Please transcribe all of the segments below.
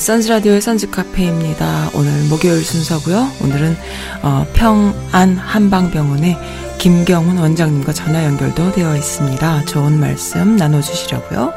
선즈라디오의 선즈카페입니다. 오늘 목요일 순서고요. 오늘은 어, 평안 한방병원의 김경훈 원장님과 전화 연결도 되어 있습니다. 좋은 말씀 나눠주시려고요.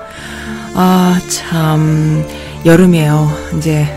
아, 참, 여름이에요. 이제,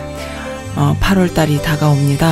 어, 8월 달이 다가옵니다.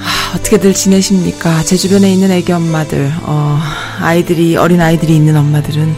아, 어떻게들 지내십니까? 제 주변에 있는 애기 엄마들, 어, 아이들이, 어린 아이들이 있는 엄마들은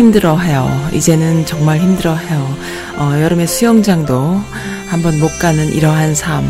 힘들어 해요. 이제는 정말 힘들어 해요. 어, 여름에 수영장도 한번 못 가는 이러한 삶.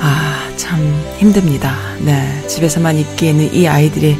아, 참 힘듭니다. 네. 집에서만 있기에는 이 아이들의,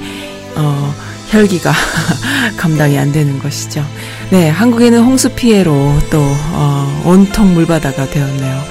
어, 혈기가 감당이 안 되는 것이죠. 네. 한국에는 홍수 피해로 또, 어, 온통 물바다가 되었네요.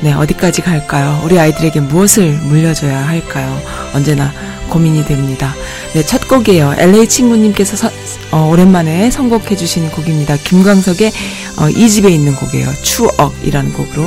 네. 어디까지 갈까요? 우리 아이들에게 무엇을 물려줘야 할까요? 언제나 고민이 됩니다. 네, 첫 곡이에요. LA 친구님께서 서, 어, 오랜만에 선곡해 주신 곡입니다. 김광석의 어, 이 집에 있는 곡이에요. 추억이라는 곡으로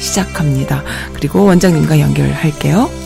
시작합니다. 그리고 원장님과 연결할게요.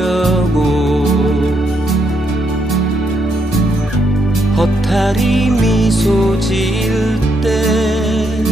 보려고. 허탈이 미소 지을 때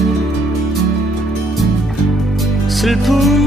슬픔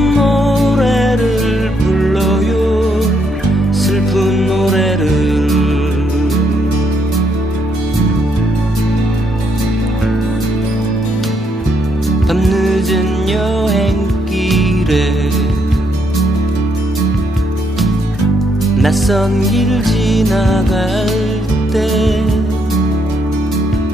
낯선 길 지나갈 때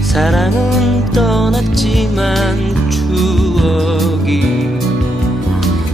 사랑은 떠났지만 추억이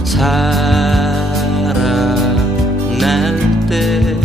살아날 때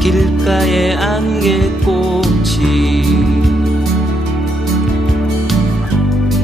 길가에 안개꽃이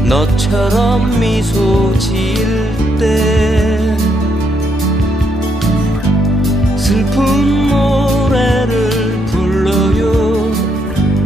너처럼 미소 지을 때 슬픈 노래를 불러요.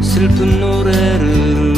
슬픈 노래를.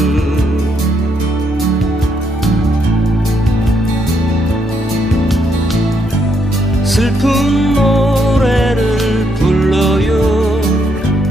슬픈 노래를 불러요.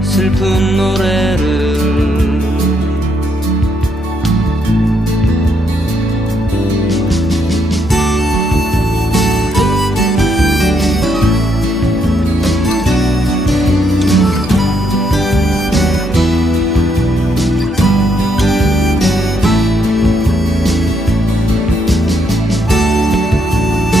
슬픈 노래를.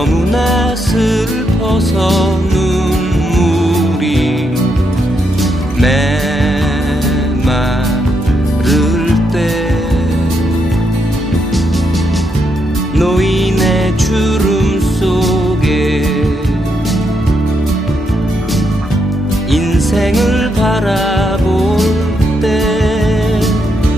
너무나 슬퍼서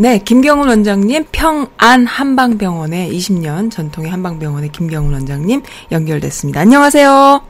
네, 김경훈 원장님 평안 한방병원의 20년 전통의 한방병원의 김경훈 원장님 연결됐습니다. 안녕하세요.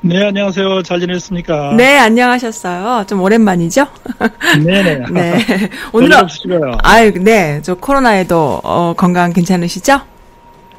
네, 안녕하세요. 잘 지냈습니까? 네, 안녕하셨어요. 좀 오랜만이죠? 네네. 네. 오늘은 오늘은 없으시고요. 아유, 네. 저 코로나에도 어, 건강 괜찮으시죠?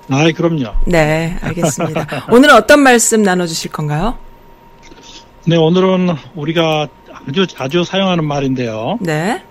아이, 그럼요. 네, 알겠습니다. 오늘은 어떤 말씀 나눠 주실 건가요? 네, 오늘은 우리가 아주 자주 사용하는 말인데요. 네.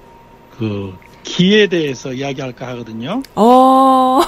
그 기에 대해서 이야기할까 하거든요. 어.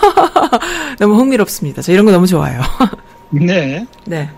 너무 흥미롭습니다. 저 이런 거 너무 좋아요. 네. 네.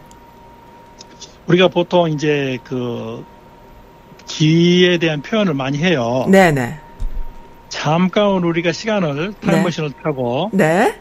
우리가 보통 이제 그 기에 대한 표현을 많이 해요. 네, 네. 잠깐 우리가 시간을 타임머신을 타고 네.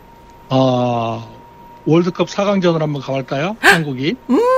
어 월드컵 4강전으로 한번 가볼까요? 한국이.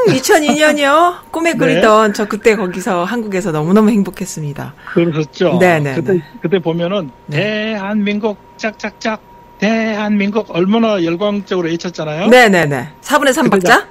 2002년이요. 꿈에 네. 그리던 저 그때 거기서 한국에서 너무너무 행복했습니다. 그러셨죠? 네네, 그때, 네. 그때 보면은, 네. 대한민국, 짝짝짝, 대한민국, 얼마나 열광적으로 외쳤잖아요? 네, 네, 네. 4분의 3박자?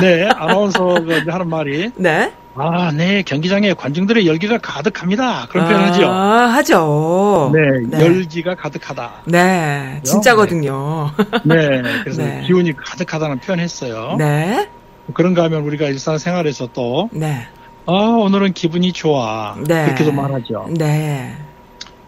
네, 아나운서가 이제 하는 말이, 네. 아, 네, 경기장에 관중들의 열기가 가득합니다. 그런 표현 하죠. 아, 하죠. 네, 네. 열기가 가득하다. 네, 진짜거든요. 네, 그래서 네. 기운이 가득하다는 표현 했어요. 네. 그런가 하면 우리가 일상생활에서 또, 네. 아, 오늘은 기분이 좋아. 네. 그렇게도 말하죠. 네.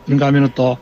그런가 하면은 또,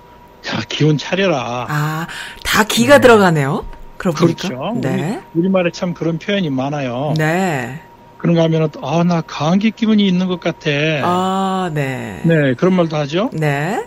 야, 기운 차려라. 아, 다 기가 들어가네요. 그러고 보니까. 그렇죠. 네. 우리, 우리말에 참 그런 표현이 많아요. 네. 그런가 하면은 또, 아, 나 감기 기분이 있는 것 같아. 아, 네. 네, 그런 말도 하죠. 네.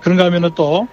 그런가 하면은 또,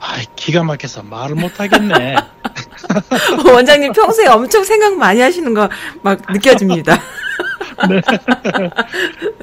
아, 기가 막혀서 말을 못 하겠네. 원장님 평소에 엄청 생각 많이 하시는 거 막 느껴집니다. 네,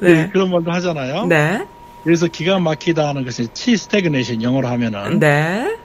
네. 그런 말도 하잖아요. 네. 그래서 기가 막히다 하는 것이 qi stagnation 영어로 하면은 네.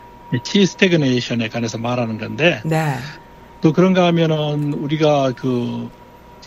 qi stagnation에 관해서 말하는 건데 네. 또 그런가 하면은 우리가 그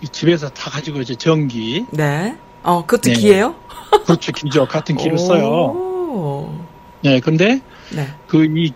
집에서 다 가지고 이제 전기 네. 어, 그것도 네. 기예요? 그렇죠 기죠 같은 기를 써요. 오. 네, 근데 네. 그이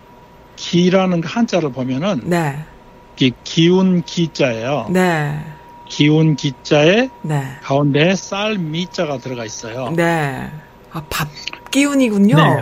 기라는 그 한자를 보면은 네. 이게 기운 기자예요. 네. 기운 기자에 네. 가운데 쌀 미자가 들어가 있어요. 네. 아, 밥 기운이군요. 네.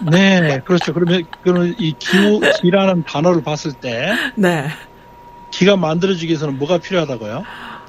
네, 그렇죠. 그러면 그러면 이 기우 기라는 단어를 봤을 때 네. 기가 만들어지기 위해서는 뭐가 필요하다고요?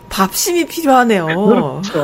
밥심이 필요하네요. 그렇죠.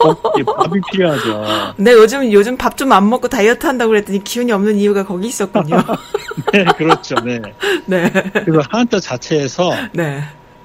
어, 이 밥이 필요하죠. 네, 요즘 요즘 밥 좀 안 먹고 다이어트 한다고 그랬더니 기운이 없는 이유가 거기 있었군요. 네, 그렇죠. 네. 네. 그래서 한자 자체에서 네.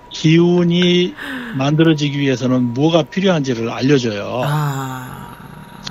기운이 만들어지기 위해서는 뭐가 필요한지를 알려줘요. 아.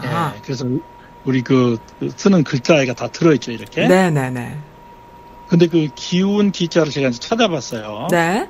네, 그래서 우리 그 쓰는 글자가 다 들어있죠, 이렇게. 네, 네, 네. 근데 그 기운 기자를 제가 이제 찾아봤어요. 네.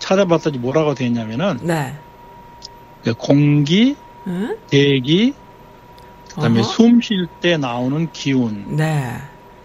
찾아봤더니 뭐라고 되어 있냐면은 네. 그 공기, 응? 대기, 그다음에. 숨 쉴 때 나오는 기운 네.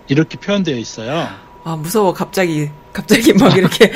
이렇게 표현되어 있어요. 아, 무서워. 갑자기, 갑자기 막 이렇게,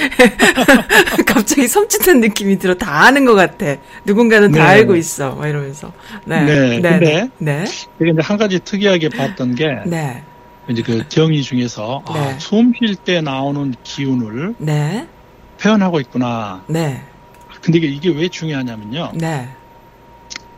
갑자기 섬찟한 느낌이 들어. 다 아는 것 같아. 누군가는 다 네. 알고 있어. 막 이러면서. 네. 네, 네. 근데 네. 이게 이제 한 가지 특이하게 봤던 게 네. 이제 그 정의 중에서 네. 아, 숨 쉴 때 나오는 기운을 네. 표현하고 있구나. 네. 근데 이게, 이게 왜 중요하냐면요. 네.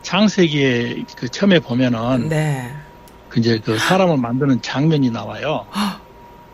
창세기에 그 처음에 보면은 네. 그 이제 그 사람을 만드는 장면이 나와요.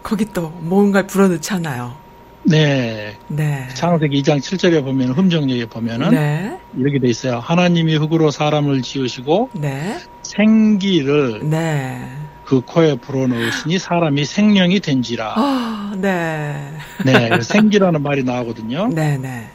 거기 또 뭔가를 불어넣잖아요. 네. 네. 창세기 2장 7절에 보면 흠정역에 보면은 네. 이렇게 돼 있어요. 하나님이 흙으로 사람을 지으시고 네. 생기를 네. 그 코에 불어넣으시니 사람이 생명이 된지라. 아, 네. 네, 생기라는 말이 나오거든요. 네, 네.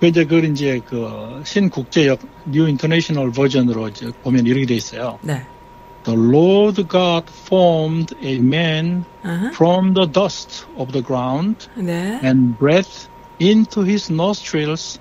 그 이제 그걸 이제 그 신국제역 뉴 인터내셔널 버전으로 이제 보면 이렇게 돼 있어요. 네. The Lord God formed a man 어? from the dust of the ground 네. and breathed into his nostrils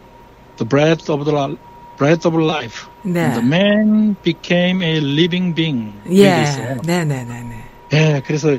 the breath of the breath of life. And the 네. man became a living being. 예. 네, 네, 네, 네. 예, 그래서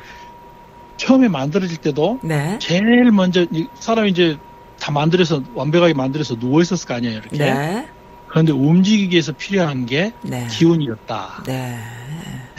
처음에 만들어질 때도 네. 제일 먼저 이 사람이 이제 다 만들어서 완벽하게 만들어서 누워 있었을 거 아니에요, 이렇게. 네. 그런데 움직이기 위해서 필요한 게 네. 기운이었다. 네.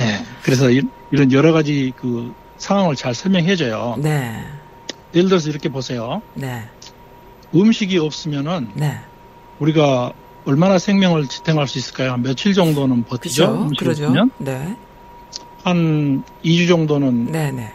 예, 그래서 이- 이런 여러 가지 그 상황을 잘 설명해줘요. 네. 예를 들어서 이렇게 보세요. 네. 음식이 없으면은 네. 우리가 얼마나 생명을 지탱할 수 있을까요? 한 며칠 정도는 버티죠. 그죠? 음식이 그러죠. 네. 한 2주 정도는 네네.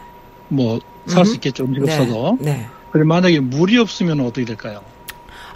뭐 살 수 있겠죠. 음식 네. 없어도. 네. 그리고 만약에 물이 없으면 어떻게 될까요?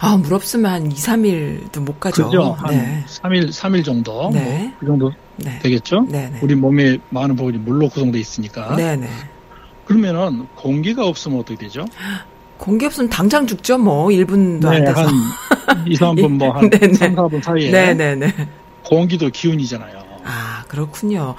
아, 물 없으면 한 2, 3일도 못 가죠. 그죠? 한 네. 3일, 3일 정도. 네. 뭐, 그 정도 네. 되겠죠? 네네. 우리 몸에 많은 부분이 물로 구성되어 있으니까. 네네. 그러면은 공기가 없으면 어떻게 되죠? 공기 없으면 당장 죽죠, 뭐. 1분도 안 네, 돼서. 한 2, 3분 뭐 한 네네. 3, 4분 사이에 네네네. 공기도 기운이잖아요. 아, 그렇군요.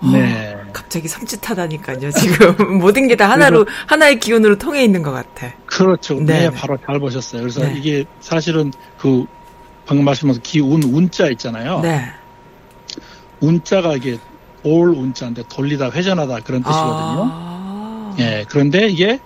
어, 네. 갑자기 섬찟하다니까요, 지금. 모든 게 다 하나로, 하나의 기운으로 통해 있는 것 같아. 그렇죠. 네. 네, 바로 잘 보셨어요. 그래서 네. 이게 사실은 그 방금 말씀하신 기운 운자 있잖아요. 네. 운자가 이게 올 운자인데 돌리다 회전하다 그런 뜻이거든요. 아. 예. 그런데 이게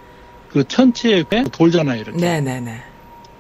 그 천체에 돌잖아 요, 이렇게. 네네네.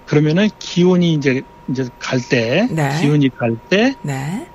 그러면은 기운이 이제 이제 갈 때, 네. 기운이 갈 때 네.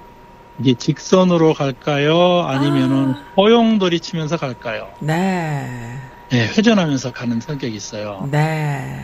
이게 직선으로 갈까요? 아니면은 아. 허용돌이 치면서 갈까요? 네. 예, 회전하면서 가는 성격이 있어요. 네.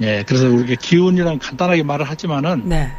예, 그래서 우리가 기운이랑 간단하게 말을 하지만은 네.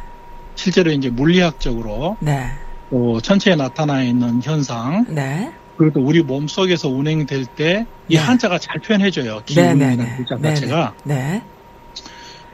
실제로 이제 물리학적으로 네. 또 천체에 나타나 있는 현상 네. 그리고 또 우리 몸 속에서 운행될 때이 네. 한자가 잘 표현해줘요. 네. 네. 기운이라는 네. 글자 네. 자체가. 네.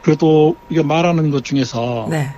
그리고 또 이게 말하는 것 중에서 네.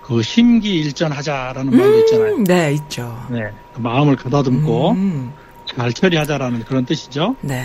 그 심기일전하자라는 말도 있잖아요. 음, 네, 있죠. 네, 그 마음을 가다듬고 음, 잘 처리하자라는 그런 뜻이죠. 네.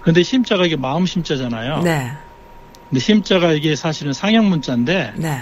근데 심자가 이게 마음 심자잖아요. 네. 근데 심자가 이게 사실은 상형 문자인데 네.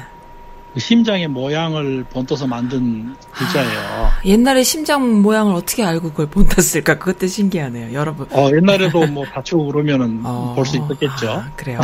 그 심장의 모양을 본떠서 만든 글자예요. 옛날에 심장 모양을 어떻게 알고 그걸 본땄을까? 그것도 신기하네요, 여러분. 어, 옛날에도 뭐 다치고 그러면은 어, 볼수 있었겠죠. 아, 그래요.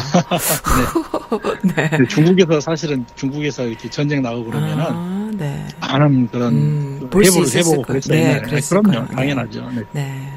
네. 근데 중국에서 사실은 중국에서 이렇게 전쟁 나고 그러면은 아, 네. 많은 그런 음, 그 볼수 해보를 해보고. 그랬어요. 네. 그랬을 그럼요. 당연하죠. 네. 네.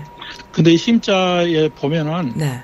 근데 이 심자에 보면은 네.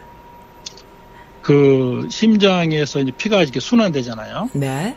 그 심장에서 이제 피가 이렇게 순환되잖아요. 네.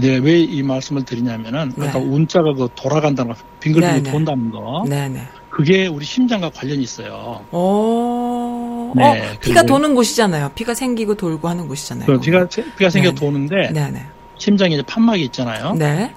내가 왜이 말씀을 드리냐면은 네. 아까 운자가 그 돌아간다는 거, 빙글빙글 네, 네. 돈다는 거, 네, 네. 그게 우리 심장과 관련이 있어요. 어, 네, 어, 피가 그리고- 도는 곳이잖아요. 피가 생기고 돌고 하는 곳이잖아요. 그 피가 피가 생겨 네, 네. 도는데 네, 네. 심장에 이제 판막이 있잖아요. 네.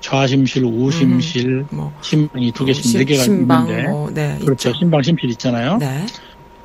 좌심실, 우심실, 뭐, 심방이 두 개씩 네 심- 개가 심방, 있는데 뭐, 네. 그렇죠. 있죠. 심방, 심실 있잖아요. 네.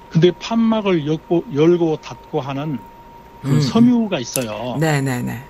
근데 판막을 열고, 열고 닫고 하는 그 음, 섬유가 있어요. 네, 네, 네.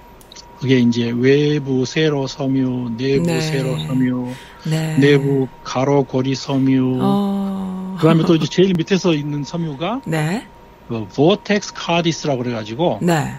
그게 이제 외부 세로 섬유, 내부 네. 세로 섬유, 네. 내부 가로 고리 섬유. 어. 그다음에 또 이제 제일 밑에서 있는 섬유가 네. 그 vortex cardis라고 그래가지고 네.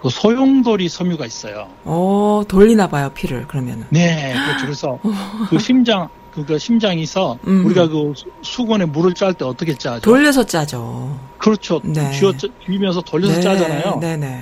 그 소용돌이 섬유가 있어요. 어, 돌리나 봐요, 피를, 그러면은. 네, 그렇죠. 그래서 그 심장, 그니까 심장에서 음. 우리가 그 수- 수건에 물을 짤 때 어떻게 짜죠? 돌려서 짜죠. 그렇죠. 네. 쥐어 짜- 쥐면서 돌려서 네, 짜잖아요. 네네.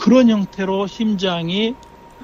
그런 형태로 심장이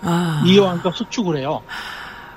아. 이완과 수축을 해요.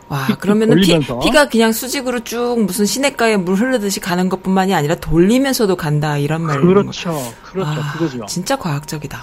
와, 피- 그러면은 피. 피가 그냥 수직으로 쭉 무슨 시냇가에 물 흐르듯이 가는 것 뿐만이 아니라 돌리면서도 간다, 이런 말인. 그렇죠. 그렇죠. 아, 그거죠. 진짜 과학적이다.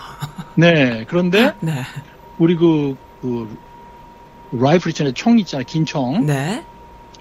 네. 그런데 네. 우리 그, 그, 라이플 있잖아요. 총 있잖아요. 긴 총. 네.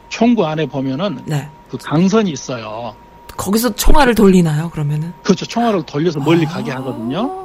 총구 안에 보면은 네. 그 강선이 있어요. 거기서 총알을 돌리나요, 그러면은? 그렇죠. 총알을 돌려서 멀리 가게 아. 하거든요.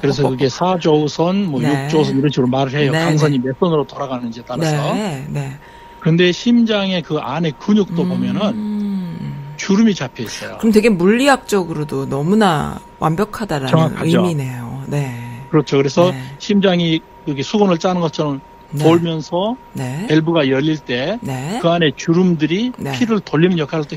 그래서 그게 4조선, 뭐 네. 6조선 이런 식으로 말을 해요. 네, 강선이 몇 선으로 돌아가는지에 따라서. 네, 네. 그런데 심장의 그 안에 근육도 보면은 음. 주름이 잡혀 있어요. 그럼 되게 물리학적으로도 너무나 완벽하다라는 정확하죠. 의미네요. 네. 그렇죠. 그래서 네. 심장이 여기 수건을 짜는 것처럼 네. 돌면서 네. 밸브가 열릴 때그 네. 안에 주름들이 네. 피를 돌리는 역할을 또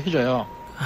해줘요. 아,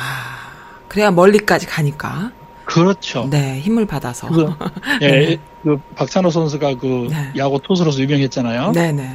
그래야 멀리까지 가니까. 그렇죠. 네, 힘을 받아서. 그래서 예, 네. 그 박찬호 선수가 그 네. 야구 투수로서 유명했잖아요. 네, 네.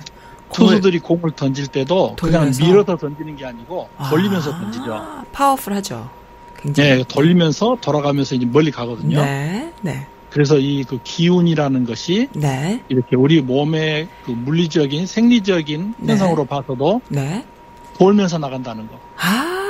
투수들이 공을 던질 때도 그냥 돌려서? 밀어서 던지는 게 아니고 돌리면서 아, 던지죠. 파워풀하죠. 굉장히. 예, 돌리면서 돌아가면서 이제 멀리 가거든요. 네, 네, 그래서 이 그 기운이라는 것이 네, 이렇게 우리 몸의 그 물리적인 생리적인 네. 현상으로 봐서도 네. 돌면서 나간다는 거. 아,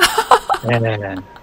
네.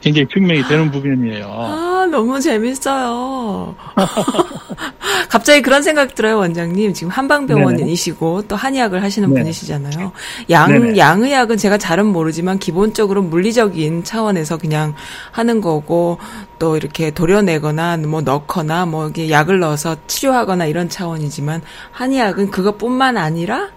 굉장히 증명이 되는 부분이에요. 아, 너무 재밌어요. 갑자기 그런 생각 들어요, 원장님. 지금 한방병원이시고 또 한의학을 하시는 네. 분이시잖아요. 양, 네네. 양의학은 제가 잘은 모르지만 기본적으로 물리적인 차원에서 그냥 하는 거고 또 이렇게 도려내거나 뭐 넣거나 뭐 이게 약을 넣어서 치료하거나 이런 차원이지만 한의학은 그것뿐만 아니라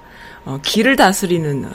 어, 기를 다스리는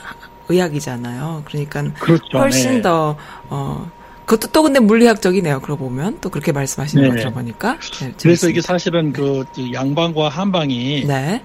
의학이잖아요. 그러니까 그렇죠. 훨씬 네. 더 어. 그것도 또 근데 물리학적이네요. 그러고 보면 또 그렇게 말씀하시는 네. 거 들어보니까. 네, 그래서 이게 사실은 그 양방과 한방이 네.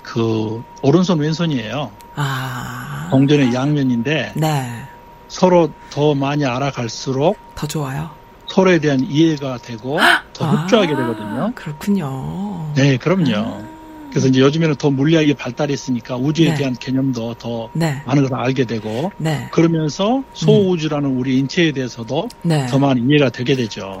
그 오른손 왼손이에요. 아. 공전의 양면인데 네. 서로 더 많이 알아갈수록 더 좋아요. 서로에 대한 이해가 되고 더 아, 되거든요. 그렇군요. 네, 그럼요. 아. 그래서 이제 요즘에는 더 물리학이 발달했으니까 우주에 네. 대한 개념도 더 네. 많은 것을 알게 되고 네. 그러면서 소우주라는 음. 우리 인체에 대해서도 네. 더 많이 이해가 되게 되죠.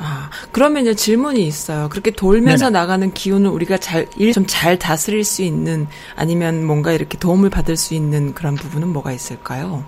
아, 그러면 이제 질문이 있어요. 그렇게 돌면서 네네. 나가는 기운을 우리가 잘, 일 좀 잘 다스릴 수 있는 아니면 뭔가 이렇게 도움을 받을 수 있는 그런 부분은 뭐가 있을까요?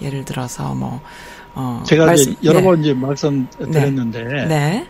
예를 들어서 뭐, 어, 제가 말씀, 이제 여러 네. 번 이제 말씀드렸는데 네.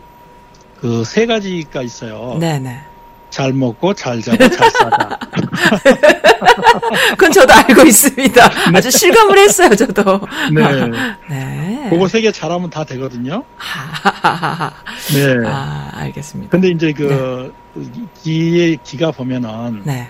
그세 가지가 있어요. 네네. 잘 먹고 잘 자고 잘 사자. 그건 저도 알고 있습니다. 네. 아주 실감을 했어요, 저도. 네. 네. 그거 세 개 잘하면 다 되거든요. 네. 아, 알겠습니다. 근데 이제 그, 네. 기의 기가 보면은, 네.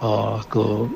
어, 그,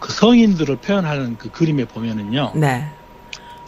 그 성인들을 표현하는 그 그림에 보면은요. 네.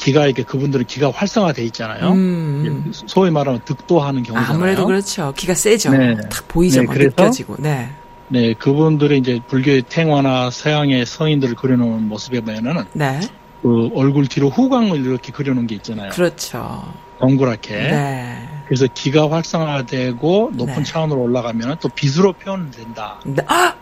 기가 이렇게 그분들은 기가 활성화돼 있잖아요. 음, 음. 소위 말하면 득도하는 경우잖아요. 아무래도 그렇죠. 기가 세죠. 네. 딱 보이죠. 네, 그래서, 느껴지고. 네. 네, 그분들의 이제 불교의 탱화나 서양의 성인들을 그려놓은 모습에 보면은 네. 그 얼굴 뒤로 후광을 이렇게 그려놓은 게 있잖아요. 그렇죠. 동그랗게. 네. 그래서 기가 활성화되고 높은 네. 차원으로 올라가면 또 빛으로 표현된다. 네. 아!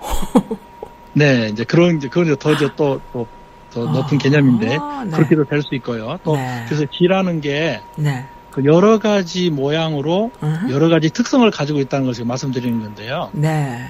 네, 이제 그런 이제 더 이제 또, 또 더 높은 아, 개념인데 네. 그렇게도 될 수 있고요. 또 네. 그래서 기라는 게 네. 그 여러 가지 모양으로 uh-huh. 여러 가지 특성을 가지고 있다는 것을 말씀드리는 건데요. 네.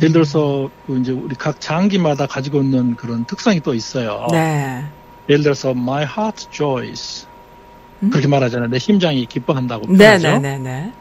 예를 들어서 그 이제 우리 각 장기마다 가지고 있는 그런 특성이 또 있어요. 네. 예를 들어서 my heart joys 음? 그렇게 말하잖아요. 내 심장이 기뻐한다고 네, 표현하죠. 네, 네, 네.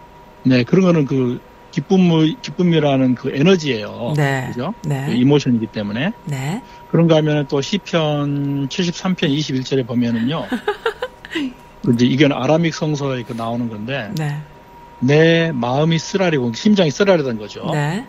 네, 그런 거는 그 기쁨 기쁨이라는 그 에너지예요. 네. 그죠? 네. 그 이모션이기 때문에. 네. 그런가 하면 또 시편 73편 21절에 보면은요. 그 이제 이건 아람익 성서에 그 나오는 건데. 네. 내 마음이 쓰라리고 심장이 쓰라리던 거죠. 네.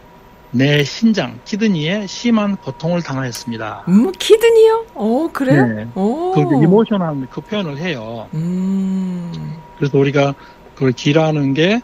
내 신장 키드니에 심한 고통을 당하였습니다. 음, 키드니요? 오, 그래요? 네. 오. 그 이모션한 그 표현을 해요. 음. 그래서 우리가 그걸 기라는 게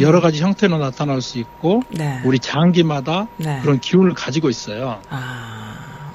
여러 가지 형태로 나타날 수 있고 네. 우리 장기마다 네. 그런 기운을 가지고 있어요. 아,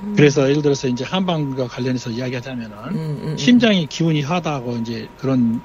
음. 그래서 예를 들어서 이제 한방과 관련해서 이야기하자면은 음, 음, 음. 심장이 기운이 하다고 이제 그런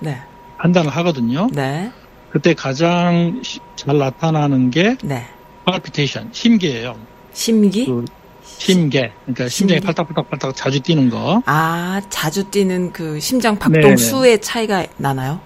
네. 판단을 하거든요. 네. 그때 가장 잘 나타나는 게 네. palpitation, 심계예요. 심기? 그 심계. 그러니까 심장이 심기? 팔딱팔딱팔딱 자주 뛰는 거. 아, 자주 뛰는 그 심장 박동 네네. 수의 차이가 나나요?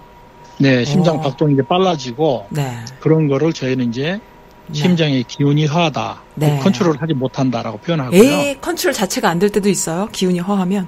네, 심장 오. 박동이 이제 빨라지고 네. 그런 거를 저희는 이제 네. 심장의 기운이 허하다, 네. 컨트롤을 하지 못한다라고 표현하고요. 에 컨트롤 자체가 안 될 때도 있어요. 기운이 허하면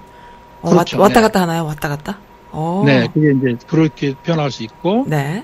어, 그렇죠. 왔, 다 네. 갔다 하나요? 왔다 갔다? 오. 네, 그게 이제 그렇게 표현할 수 있고. 네.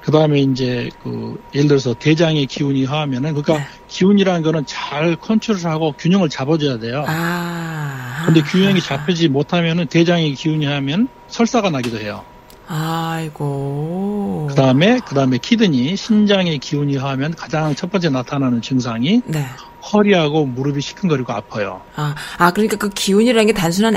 그 다음에 이제 그 예를 들어서 대장의 기운이 허하면은 그러니까 네. 기운이라는 거는 잘 컨트롤하고 균형을 잡아줘야 돼요. 아. 근데 균형이 잡히지 못하면은 대장의 기운이 하면 설사가 나기도 해요. 아이고. 그 다음에, 그 다음에 키드니, 신장의 기운이 하면 가장 첫 번째 나타나는 증상이 네. 허리하고 무릎이 시큰거리고 아파요. 아, 아, 그러니까 그 기운이라는 게 단순한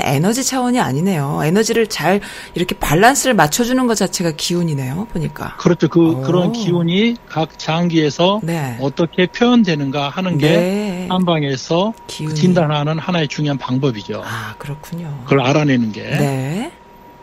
에너지 차원이 아니네요. 에너지를 잘 이렇게 밸런스를 맞춰주는 것 자체가 기운이네요, 보니까. 그렇죠. 그, 오. 그런 기운이 각 장기에서 네. 어떻게 표현되는가 하는 게 네. 한방에서 기운이. 진단하는 하나의 중요한 방법이죠. 아, 그렇군요. 그걸 알아내는 게. 네.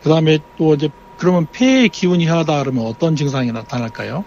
그 다음에 또 이제 그러면 폐의 기운이 하다 그러면 어떤 증상이 나타날까요?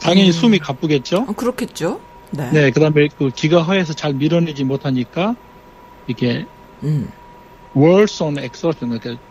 당연히 음. 숨이 가쁘겠죠? 어, 그렇겠죠. 네. 네, 그 다음에 그 기가 허해서 잘 밀어내지 못하니까 이게 음. worse on exhaustion, 그러니까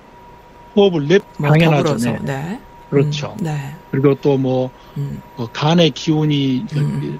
호흡을 냅 뭐, 당연하죠. 네. 네. 그렇죠. 음, 네. 그리고 또뭐 음. 뭐 간의 기운이 음.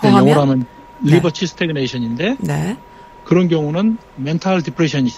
그 영어로 하면 liver qi stagnation인데 네. 그런 경우는 mental depression이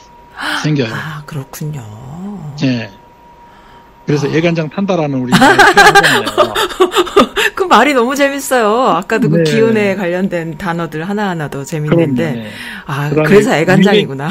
생겨요. 아, 그렇군요. 네. 그래서 아. 애간장 탄다라는 우리 그 말이 너무 재밌어요. 아까도 그 네. 기운에 관련된 단어들 하나하나도 재밌는데 네. 아 그래서 애간장이구나.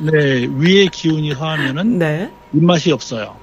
위에, 네 위에 기운이 허하면은 네. 입맛이 없어요.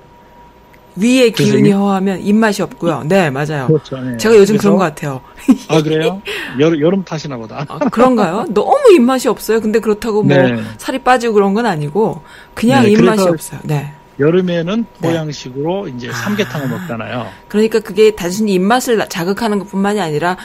위에 기운이 허하면 입맛이 없고요. 네, 맞아요. 그렇죠. 네. 제가 요즘 그래서, 그런 것 같아요. 아, 그래요? 여름, 여름 탓이나 보다. 아, 그런가요? 너무 입맛이 없어요. 근데 그렇다고 뭐 네. 살이 빠지고 그런 건 아니고 그냥 네, 입맛이 없어요. 네. 여름에는 보양식으로 네. 이제 삼계탕을 아, 먹잖아요. 그러니까 그게 단순히 입맛을 자극하는 것뿐만이 아니라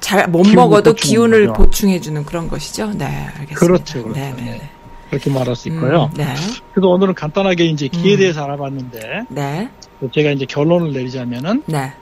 잘 못 먹어도 기운을 거죠. 보충해주는 그런 것이죠. 네, 알겠습니다. 그렇죠, 그렇죠. 네, 네, 네. 네. 그렇게 말할 수 있고요. 음, 네. 그래서 오늘은 간단하게 이제 기에 음. 대해서 알아봤는데, 네. 제가 이제 결론을 내리자면은, 네.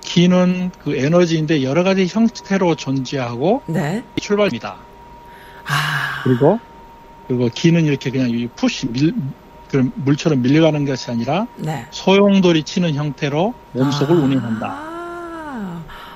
기는 그 에너지인데 여러 가지 형태로 존재하고 네. 출발입니다. 아. 그리고 그리고 기는 이렇게 그냥 푸시 밀 물처럼 밀려가는 것이 아니라 네. 소용돌이 치는 형태로 몸속을 아. 운행한다.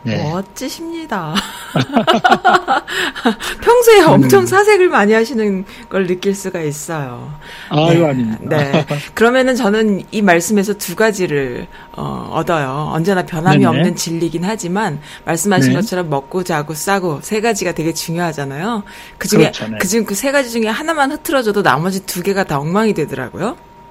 네. 멋지십니다. 평소에 음. 엄청 사색을 많이 하시는 걸 느낄 수가 있어요. 아유, 네. 아닙니다. 네. 그러면은 저는 이 말씀에서 두 가지를, 어, 얻어요. 언제나 변함이 네네. 없는 진리긴 하지만, 말씀하신 네. 것처럼 먹고 자고 싸고 세 가지가 되게 중요하잖아요. 그 중에, 그렇죠, 네. 그 중, 그세 가지 중에 하나만 흐트러져도 나머지 두 개가 다 엉망이 되더라고요.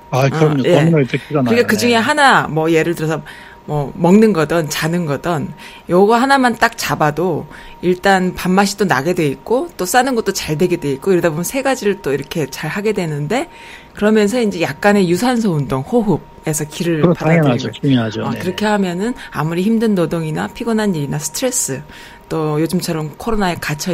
아, 그럼요. 어, 예. 그러니까 그 중에 네. 하나, 뭐, 예를 들어서, 뭐 먹는 거든 자는 거든 요거 하나만 딱 잡아도 일단 밥맛이 또 나게 돼 있고 또 싸는 것도 잘 되게 돼 있고 이러다 보면 세 가지를 또 이렇게 잘 하게 되는데 그러면서 이제 약간의 유산소 운동, 호흡에서 길을 받아들이죠. 중요하죠. 어, 그렇게 하면은 아무리 힘든 노동이나 피곤한 일이나 스트레스 또 요즘처럼 코로나에 갇혀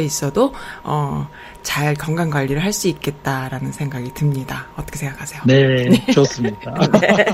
있어도 어, 잘 건강 관리를 할 수 있겠다라는 생각이 듭니다. 어떻게 생각하세요? 네, 네. 좋습니다. 네,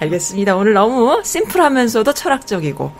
알겠습니다. 오늘 너무 심플하면서도 철학적이고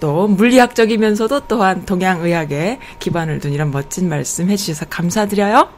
또 물리학적이면서도 또한 동양의학에 기반을 둔 이런 멋진 말씀 해주셔서 감사드려요.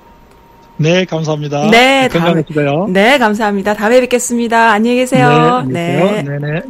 네, 감사합니다. 네, 건강하시고요. 네, 감사합니다. 다음에 뵙겠습니다. 안녕히 계세요. 네, 네.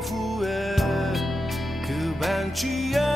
fouet que ben tu es.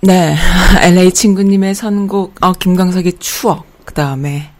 네. LA 친구님의 선곡, 어, 김광석의 추억. 그 다음에,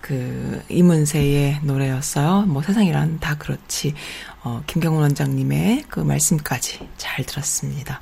그, 이문세의 노래였어요. 뭐 세상이란 다 그렇지. 어, 김경훈 원장님의 그 말씀까지 잘 들었습니다.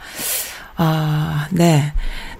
아, 네.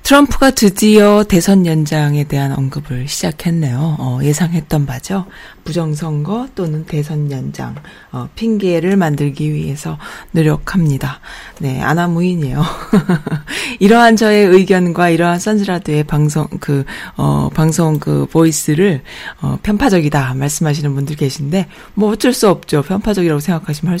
트럼프가 드디어 대선 연장에 대한 언급을 시작했네요. 어, 예상했던 바죠. 부정선거 또는 대선 연장, 어, 핑계를 만들기 위해서 노력합니다. 네, 아나무인이에요. 이러한 저의 의견과 이러한 선즈라드의 방송, 그, 어, 방송 그 보이스를, 어, 편파적이다 말씀하시는 분들 계신데, 뭐 어쩔 수 없죠. 편파적이라고 생각하시면 할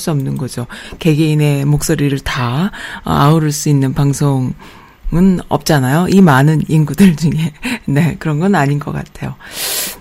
수 없는 거죠. 개개인의 목소리를 다 어, 아우를 수 있는 방송, 은 없잖아요. 이 많은 인구들 중에. 네, 그런 건 아닌 것 같아요.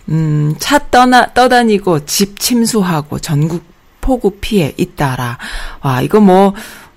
음, 차 떠나, 떠다니고 집 침수하고 전국 폭우 피해 잇따라. 와, 이거 뭐,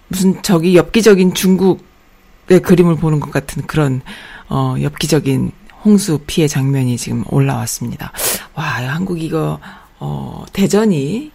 무슨 저기 엽기적인 중국의 그림을 보는 것 같은 그런, 어, 엽기적인 홍수 피해 장면이 지금 올라왔습니다. 와, 한국 이거, 어, 대전이,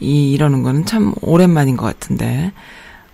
이, 이러는 거는 참 오랜만인 것 같은데.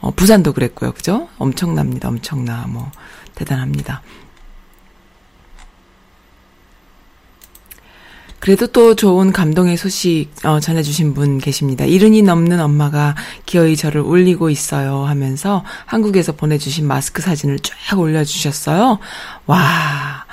어, 부산도 그랬고요. 그죠? 엄청납니다. 엄청나. 뭐, 대단합니다. 그래도 또 좋은 감동의 소식 어, 전해주신 분 계십니다. 이른이 넘는 엄마가 기어이 저를 울리고 있어요 하면서 한국에서 보내주신 마스크 사진을 쫙 올려주셨어요. 와,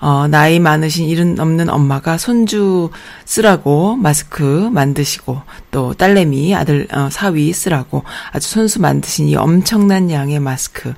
어, 나이 많으신 일은 넘는 엄마가 손주 쓰라고 마스크 만드시고 또 딸내미 아들 어, 사위 쓰라고 아주 손수 만드신 이 엄청난 양의 마스크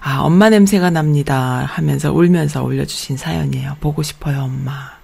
아 엄마 냄새가 납니다 하면서 울면서 올려주신 사연이에요. 보고 싶어요 엄마.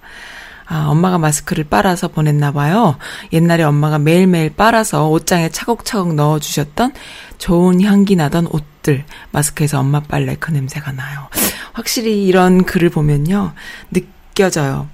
아, 엄마가 마스크를 빨아서 보냈나 봐요. 옛날에 엄마가 매일매일 빨아서 옷장에 차곡차곡 넣어주셨던 좋은 향기 나던 옷들. 마스크에서 엄마 빨래 그 냄새가 나요. 확실히 이런 글을 보면요. 느껴져요.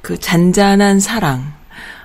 그 잔잔한 사랑,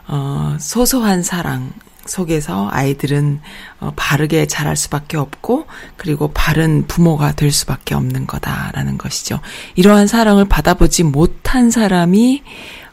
어, 소소한 사랑 속에서 아이들은 어, 바르게 자랄 수밖에 없고, 그리고 바른 부모가 될 수밖에 없는 거다라는 것이죠. 이러한 사랑을 받아보지 못한 사람이,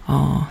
어,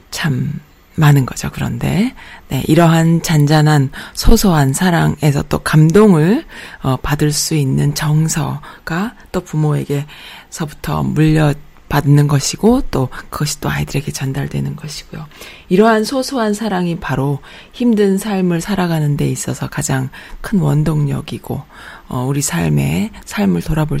참, 많은 거죠. 그런데 네, 이러한 잔잔한 소소한 사랑에서 또 감동을 어, 받을 수 있는 정서가 또 부모에게서부터 물려 받는 것이고 또 그것이 또 아이들에게 전달되는 것이고요. 이러한 소소한 사랑이 바로 힘든 삶을 살아가는 데 있어서 가장 큰 원동력이고 어, 우리 삶의 삶을 돌아볼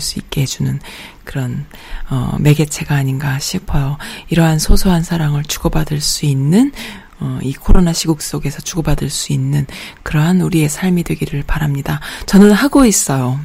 수 있게 해 주는 그런 어, 매개체가 아닌가 싶어요. 이러한 소소한 사랑을 주고받을 수 있는 어, 이 코로나 시국 속에서 주고받을 수 있는 그러한 우리의 삶이 되기를 바랍니다. 저는 하고 있어요.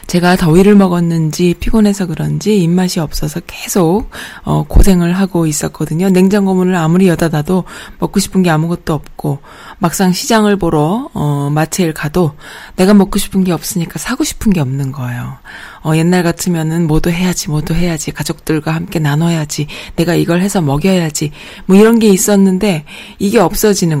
제가 더위를 먹었는지 피곤해서 그런지 입맛이 없어서 계속 어, 고생을 하고 있었거든요. 냉장고 문을 아무리 여닫아도 먹고 싶은 게 아무것도 없고 막상 시장을 보러 어, 마트에 가도 내가 먹고 싶은 게 없으니까 사고 싶은 게 없는 거예요. 어, 옛날 같으면은 뭐도 해야지, 뭐도 해야지, 가족들과 함께 나눠야지, 내가 이걸 해서 먹여야지, 뭐 이런 게 있었는데, 이게 없어지는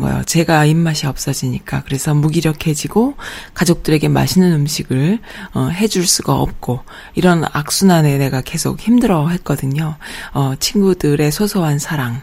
거예요. 제가 입맛이 없어지니까. 그래서 무기력해지고, 가족들에게 맛있는 음식을, 어, 해줄 수가 없고, 이런 악순환에 내가 계속 힘들어 했거든요. 어, 친구들의 소소한 사랑,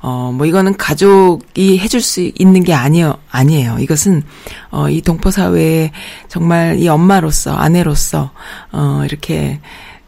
어, 뭐 이거는 가족이 해줄 수 있는 게 아니요, 아니에요. 이것은, 어, 이 동포사회에 정말 이 엄마로서, 아내로서, 어, 이렇게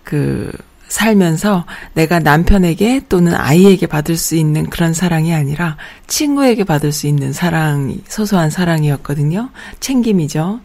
그, 살면서 내가 남편에게 또는 아이에게 받을 수 있는 그런 사랑이 아니라 친구에게 받을 수 있는 사랑, 소소한 사랑이었거든요. 챙김이죠.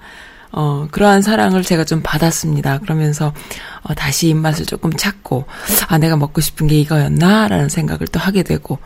어, 그러한 사랑을 제가 좀 받았습니다. 그러면서, 어, 다시 입맛을 조금 찾고, 아, 내가 먹고 싶은 게 이거였나? 라는 생각을 또 하게 되고,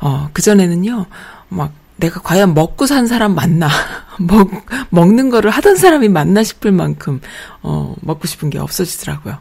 어, 그 전에는요, 막, 내가 과연 먹고 산 사람 맞나? 먹, 먹는 거를 하던 사람이 맞나 싶을 만큼, 어, 먹고 싶은 게 없어지더라고요.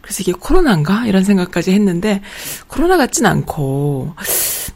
그래서 이게 코로나인가? 이런 생각까지 했는데, 코로나 같진 않고,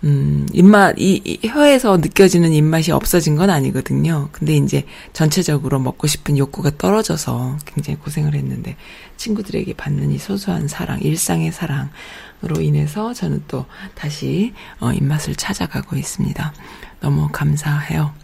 음, 입맛, 이, 이 혀에서 느껴지는 입맛이 없어진 건 아니거든요. 근데 이제 전체적으로 먹고 싶은 욕구가 떨어져서 굉장히 고생을 했는데, 친구들에게 받는 이 소소한 사랑, 일상의 사랑으로 인해서 저는 또 다시, 어, 입맛을 찾아가고 있습니다. 너무 감사해요.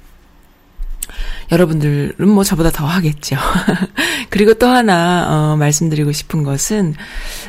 여러분들은 뭐 저보다 더 하겠죠. 그리고 또 하나 어, 말씀드리고 싶은 것은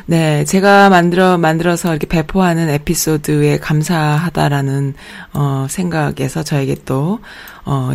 네 제가 만들어 만들어서 이렇게 배포하는 에피소드에 감사하다라는 어, 생각에서 저에게 또 어,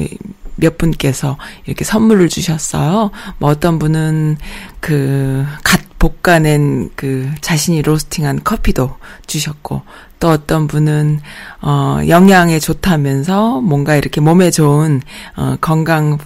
몇 분께서 이렇게 선물을 주셨어요. 뭐 어떤 분은 그 갓 볶아낸 그 자신이 로스팅한 커피도 주셨고 또 어떤 분은 어 영양에 좋다면서 뭔가 이렇게 몸에 좋은 어 건강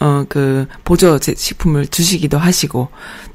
어 그 보조 식품을 주시기도 하시고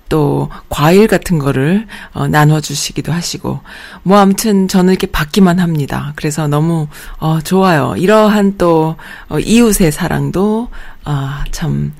또 과일 같은 거를 어, 나눠 주시기도 하시고 뭐 아무튼 저는 이렇게 받기만 합니다. 그래서 너무 어 좋아요. 이러한 또 어, 이웃의 사랑도 아참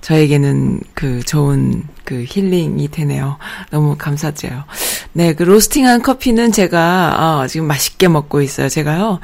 저에게는 그 좋은 그 힐링이 되네요. 너무 감사드려요. 네, 그 로스팅한 커피는 제가 어, 지금 맛있게 먹고 있어요. 제가요,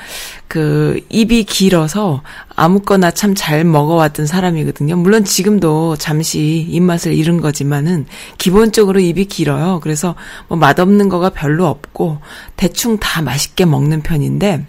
그 입이 길어서 아무거나 참 잘 먹어왔던 사람이거든요. 물론 지금도 잠시 입맛을 잃은 거지만은 기본적으로 입이 길어요. 그래서 뭐 맛없는 거가 별로 없고 대충 다 맛있게 먹는 편인데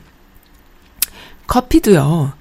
커피도요.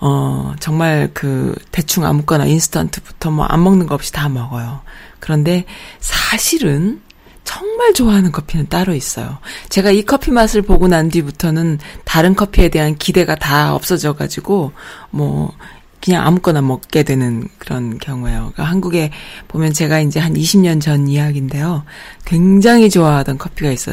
어, 정말 그 대충 아무거나 인스턴트부터 뭐 안 먹는 거 없이 다 먹어요. 그런데 사실은 정말 좋아하는 커피는 따로 있어요. 제가 이 커피 맛을 보고 난 뒤부터는 다른 커피에 대한 기대가 다 없어져 가지고 뭐 그냥 아무거나 먹게 되는 그런 경우예요. 그러니까 한국에 보면 제가 이제 한 20년 전 이야기인데요. 굉장히 좋아하던 커피가 있어,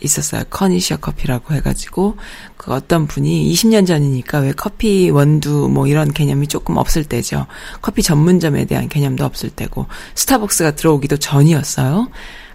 있었어요. 커니셔 커피라고 해가지고, 그 어떤 분이 20년 전이니까 왜 커피 원두 뭐 이런 개념이 조금 없을 때죠. 커피 전문점에 대한 개념도 없을 때고, 스타벅스가 들어오기도 전이었어요.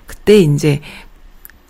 그때 이제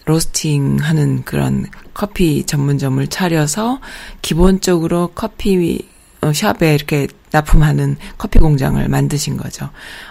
로스팅 하는 그런 커피 전문점을 차려서 기본적으로 커피 어, 샵에 이렇게 납품하는 커피 공장을 만드신 거죠.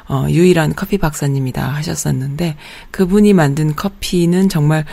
어, 유일한 커피 박사님이다 하셨었는데 그분이 만든 커피는 정말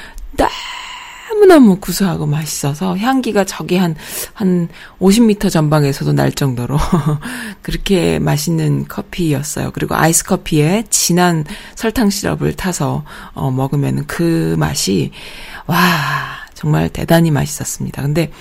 너무너무 구수하고 맛있어서 향기가 저기 한, 한 50m 전방에서도 날 정도로 그렇게 맛있는 커피였어요. 그리고 아이스 커피에 진한 설탕 시럽을 타서 어, 먹으면 그 맛이 와, 정말 대단히 맛있었습니다. 근데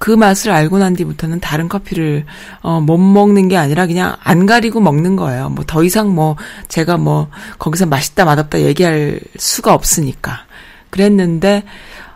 그 맛을 알고 난 뒤부터는 다른 커피를 어, 못 먹는 게 아니라 그냥 안 가리고 먹는 거예요. 뭐 더 이상 뭐 제가 뭐 거기서 맛있다 맛없다 얘기할 수가 없으니까 그랬는데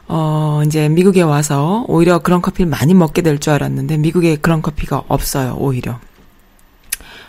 어 이제 미국에 와서 오히려 그런 커피를 많이 먹게 될 줄 알았는데 미국에 그런 커피가 없어요. 오히려.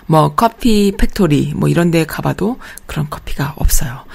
뭐 커피 팩토리 뭐 이런 데 가봐도 그런 커피가 없어요.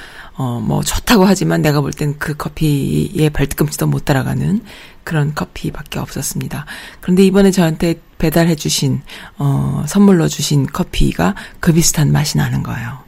어, 뭐 좋다고 하지만 내가 볼 땐 그 커피에 발뒤꿈치도 못 따라가는 그런 커피밖에 없었습니다. 그런데 이번에 저한테 배달해 주신 어 선물로 주신 커피가 그 비슷한 맛이 나는 거예요.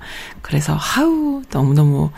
그래서 하우 너무너무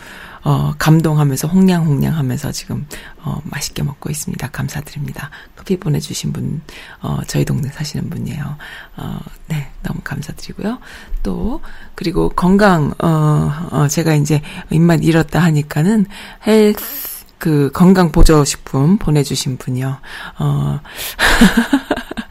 어, 감동하면서 홍냥홍냥 하면서 지금 어, 맛있게 먹고 있습니다. 감사드립니다. 커피 보내주신 분, 어, 저희 동네 사시는 분이에요. 어, 네, 너무 감사드리고요. 또 그리고 건강, 어, 어 제가 이제 입맛 잃었다 하니까는 헬스 그 건강 보조식품 보내주신 분이요. 어.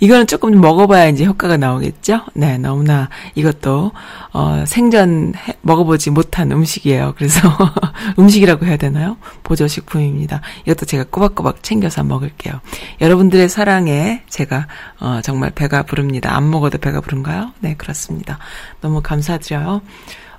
이거는 조금 먹어봐야 이제 효과가 나오겠죠? 네, 너무나 이것도, 어, 생전 해, 먹어보지 못한 음식이에요. 그래서 음식이라고 해야 되나요? 보조식품입니다. 이것도 제가 꼬박꼬박 챙겨서 먹을게요. 여러분들의 사랑에 제가, 어, 정말 배가 부릅니다. 안 먹어도 배가 부른가요? 네, 그렇습니다. 너무 감사드려요.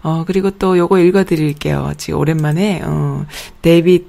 어, 그리고 또 요거 읽어드릴게요. 지금 오랜만에, 어, 데이빗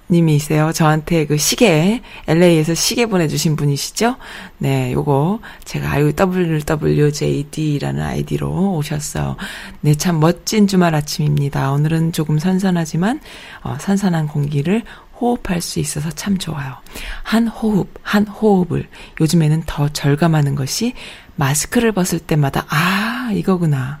님이세요. 저한테 그 시계, LA에서 시계 보내주신 분이시죠? 네, 요거, 제가 아유, WWJD라는 아이디로 오셨어요. 네, 참 멋진 주말 아침입니다. 오늘은 조금 선선하지만, 어, 선선한 공기를 호흡할 수 있어서 참 좋아요. 한 호흡, 한 호흡을 요즘에는 더 절감하는 것이 마스크를 벗을 때마다 아 이거구나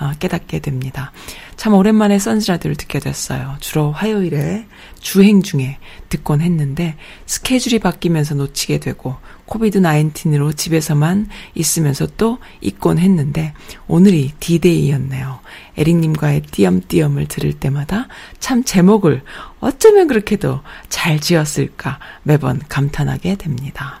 어, 깨닫게 됩니다. 참 오랜만에 선즈라디오를 듣게 됐어요. 주로 화요일에 주행 중에 듣곤 했는데 스케줄이 바뀌면서 놓치게 되고 COVID 19으로 집에서만 있으면서 또 있곤 했는데 오늘이 디데이였네요. 에릭님과의 띄엄띄엄을 들을 때마다 참 제목을 어쩌면 그렇게도 잘 지었을까 매번 감탄하게 됩니다.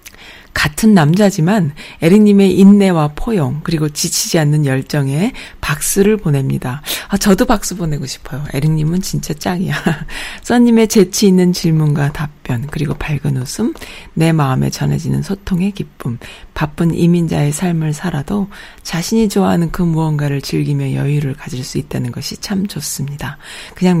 같은 남자지만 에릭님의 인내와 포용 그리고 지치지 않는 열정에 박수를 보냅니다. 아 저도 박수 보내고 싶어요. 에릭님은 진짜 짱이야. 써님의 재치 있는 질문과 답변 그리고 밝은 웃음 내 마음에 전해지는 소통의 기쁨 바쁜 이민자의 삶을 살아도 자신이 좋아하는 그 무언가를 즐기며 여유를 가질 수 있다는 것이 참 좋습니다. 그냥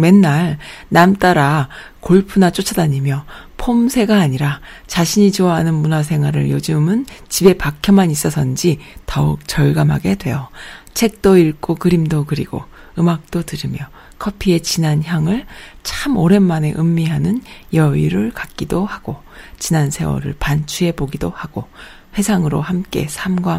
맨날 남 따라 골프나 쫓아다니며 폼새가 아니라 자신이 좋아하는 문화생활을 요즘은 집에 박혀만 있어서인지 더욱 절감하게 돼요. 책도 읽고 그림도 그리고 음악도 들으며 커피의 진한 향을 참 오랜만에 음미하는 여유를 갖기도 하고 지난 세월을 반추해 보기도 하고 회상으로 함께 삶과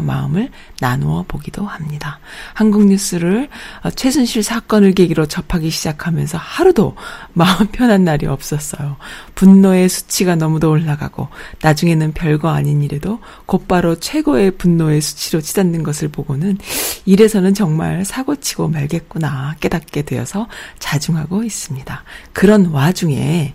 마음을 나누어 보기도 합니다. 한국 뉴스를 어, 최순실 사건을 계기로 접하기 시작하면서 하루도 마음 편한 날이 없었어요. 분노의 수치가 너무도 올라가고 나중에는 별거 아닌 일에도 곧바로 최고의 분노의 수치로 치닫는 것을 보고는 이래서는 정말 사고치고 말겠구나 깨닫게 되어서 자중하고 있습니다. 그런 와중에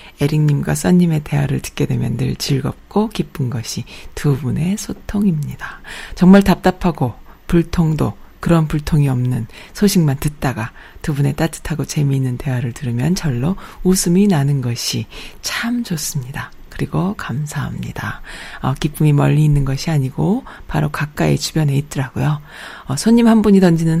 에릭님과 써님의 대화를 듣게 되면 늘 즐겁고 기쁜 것이 두 분의 소통입니다. 정말 답답하고 불통도 그런 불통이 없는 소식만 듣다가 두 분의 따뜻하고 재미있는 대화를 들으면 절로 웃음이 나는 것이 참 좋습니다. 그리고 감사합니다. 어, 기쁨이 멀리 있는 것이 아니고 바로 가까이 주변에 있더라고요. 어, 손님 한 분이 던지는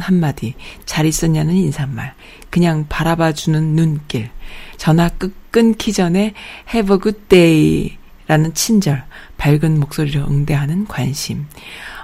한마디, 잘 있었냐는 인사말, 그냥 바라봐주는 눈길, 전화 끄, 끊기 전에 have a good day 라는 친절, 밝은 목소리로 응대하는 관심,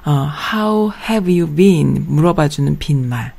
어, how have you been? 물어봐주는 빈말,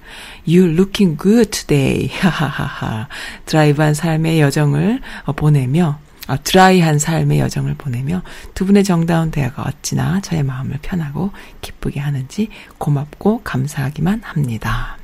you looking good today. 하하하하. 드라이브한 삶의 여정을 어, 보내며, 어, 드라이한 삶의 여정을 보내며 두 분의 정다운 대화가 어찌나 저의 마음을 편하고 기쁘게 하는지 고맙고 감사하기만 합니다.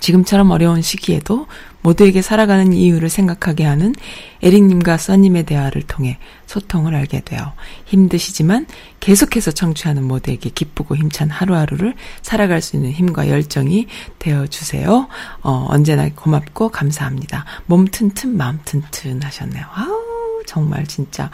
지금처럼 어려운 시기에도 모두에게 살아가는 이유를 생각하게 하는 에릭님과 써님의 대화를 통해 소통을 알게 되어 힘드시지만 계속해서 청취하는 모두에게 기쁘고 힘찬 하루하루를 살아갈 수 있는 힘과 열정이 되어주세요. 어, 언제나 고맙고 감사합니다. 몸 튼튼, 마음 튼튼 하셨네요. 아우, 정말 진짜.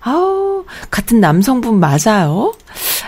아우, 같은 남성분 맞아요?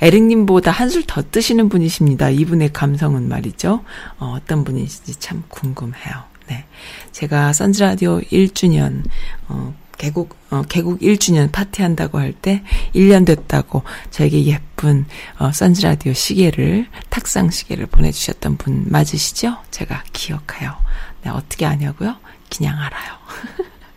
에릭님보다 한술 더 뜨시는 분이십니다. 이분의 감성은 말이죠. 어, 어떤 분인지 참 궁금해요. 네. 제가 선즈라디오 1주년, 어, 개국, 어, 개국 1주년 파티한다고 할 때 1년 됐다고 저에게 예쁜, 어, 선즈라디오 시계를, 탁상 시계를 보내주셨던 분 맞으시죠? 제가 기억해요. 네, 어떻게 아냐고요? 그냥 알아요.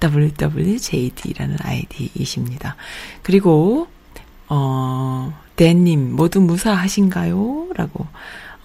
WWJD라는 아이디이십니다. 그리고, 어, 댄님, 모두 무사하신가요? 라고,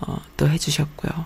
어, 또 해주셨고요.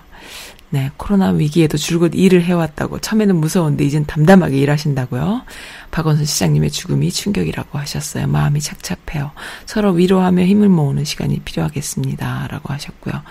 네, 코로나 위기에도 줄곧 일을 해왔다고. 처음에는 무서웠는데 이젠 담담하게 일하신다고요. 박원순 시장님의 죽음이 충격이라고 하셨어요. 마음이 착잡해요. 서로 위로하며 힘을 모으는 시간이 필요하겠습니다. 라고 하셨고요.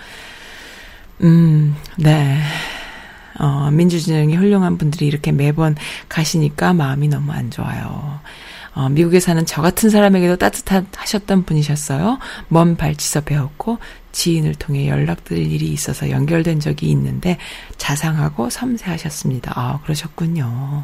음, 네. 어, 민주진영이 훌륭한 분들이 이렇게 매번 가시니까 마음이 너무 안 좋아요. 어, 미국에 사는 저 같은 사람에게도 따뜻하셨던 분이셨어요. 먼 발치서 배웠고 지인을 통해 연락드릴 일이 있어서 연결된 적이 있는데 자상하고 섬세하셨습니다. 아, 그러셨군요.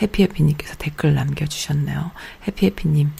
해피해피님께서 댓글 남겨주셨네요. 해피해피님,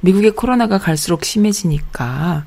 미국의 코로나가 갈수록 심해지니까,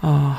어,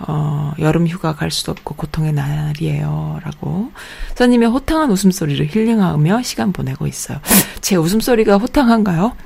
어, 여름 휴가 갈 수도 없고 고통의 날이에요. 라고. 써님의 호탕한 웃음소리를 힐링하며 시간 보내고 있어요. 제 웃음소리가 호탕한가요?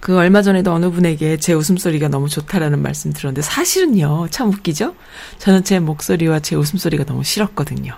그 얼마 전에도 어느 분에게 제 웃음소리가 너무 좋다라는 말씀 들었는데 사실은요, 참 웃기죠? 저는 제 목소리와 제 웃음소리가 너무 싫었거든요.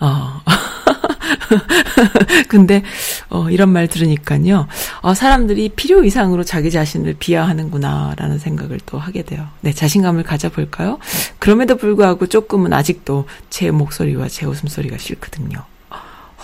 어. 근데 어 이런 말 들으니까요. 어 사람들이 필요 이상으로 자기 자신을 비하하는구나라는 생각을 또 하게 돼요. 네, 자신감을 가져 볼까요? 그럼에도 불구하고 조금은 아직도 제 목소리와 제 웃음소리가 싫거든요.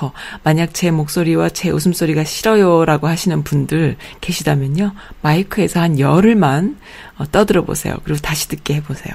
어, 만약 제 목소리와 제 웃음소리가 싫어요라고 하시는 분들 계시다면요. 마이크에서 한 열흘만 어, 떠들어 보세요. 그리고 다시 듣게 해 보세요.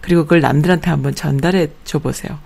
그리고 그걸 남들한테 한번 전달해 줘 보세요.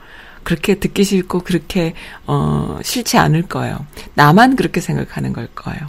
그렇게 듣기 싫고 그렇게 어 싫지 않을 거예요. 나만 그렇게 생각하는 걸 거예요.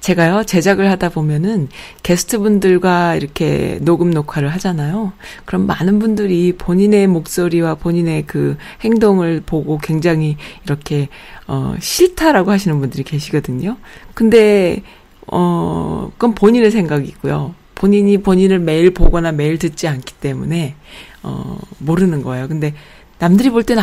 제가요 제작을 하다 보면은 게스트분들과 이렇게 녹음 녹화를 하잖아요. 그럼 많은 분들이 본인의 목소리와 본인의 그 행동을 보고 굉장히 이렇게 어 싫다라고 하시는 분들이 계시거든요. 근데 어 그건 본인의 생각이고요. 본인이 본인을 매일 보거나 매일 듣지 않기 때문에 어 모르는 거예요. 근데 남들이 볼 때는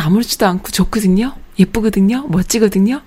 아무렇지도 않고 좋거든요? 예쁘거든요? 멋지거든요?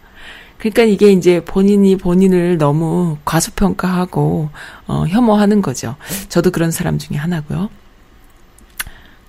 그러니까 이게 이제 본인이 본인을 너무 과소평가하고, 어, 혐오하는 거죠. 저도 그런 사람 중에 하나고요.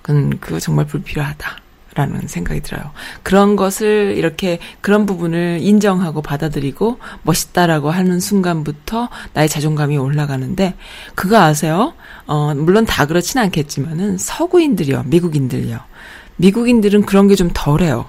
그건, 그거 정말 불필요하다. 라는 생각이 들어요. 그런 것을 이렇게 그런 부분을 인정하고 받아들이고 멋있다라고 하는 순간부터 나의 자존감이 올라가는데 그거 아세요? 어, 물론 다 그렇진 않겠지만은 서구인들이요, 미국인들이요. 미국인들은 그런 게 좀 덜해요.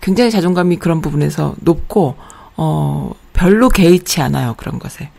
굉장히 자존감이 그런 부분에서 높고, 어, 별로 개의치 않아요, 그런 것에.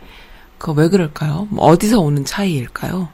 그거 왜 그럴까요? 뭐 어디서 오는 차이일까요?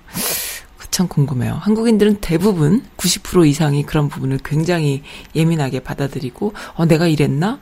참 궁금해요. 한국인들은 대부분 90% 이상이 그런 부분을 굉장히 예민하게 받아들이고, 어, 내가 이랬나?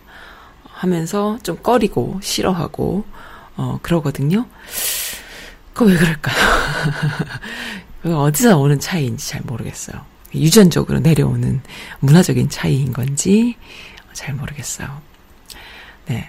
하면서 좀 꺼리고, 싫어하고, 어, 그러거든요. 그거 왜 그럴까요? 어디서 오는 차이인지 잘 모르겠어요. 유전적으로 내려오는 문화적인 차이인 건지 잘 모르겠어요. 네.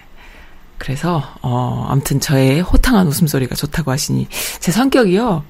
그래서 어 아무튼 저의 호탕한 웃음소리가 좋다고 하시니 제 성격이요.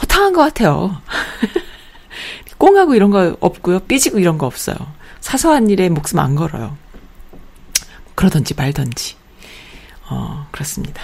호탕한 것 같아요. 꽁하고 이런 거 없고요. 삐지고 이런 거 없어요. 사소한 일에 목숨 안 걸어요. 그러던지 말던지. 어, 그렇습니다.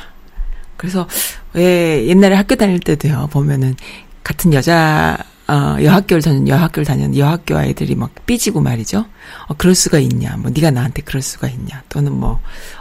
그래서 왜 옛날에 학교 다닐 때도요, 보면은 같은 여자 어, 여학교를 다니는 여학교를 다니는 여학교 아이들이 막 삐지고 말이죠. 어, 그럴 수가 있냐. 뭐 네가 나한테 그럴 수가 있냐. 또는 뭐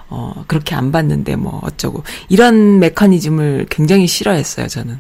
어, 그렇게 안 봤는데 뭐 어쩌고 이런 메커니즘을 굉장히 싫어했어요, 저는.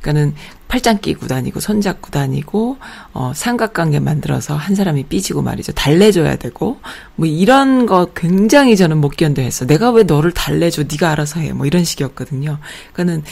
그러니까는 팔짱 끼고 다니고 손 잡고 다니고 어 삼각관계 만들어서 한 사람이 삐지고 말이죠. 달래줘야 되고 뭐 이런 거 굉장히 저는 못 견뎌했어. 내가 왜 너를 달래줘? 네가 알아서 해. 뭐 이런 식이었거든요. 그러니까는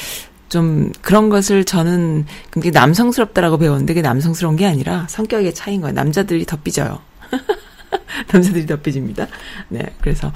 좀 그런 것을 저는 굉장히 남성스럽다라고 배웠는데 그게 남성스러운 게 아니라 성격의 차이인 거예요. 남자들이 더 삐져요. 남자들이 더 삐집니다. 네. 그래서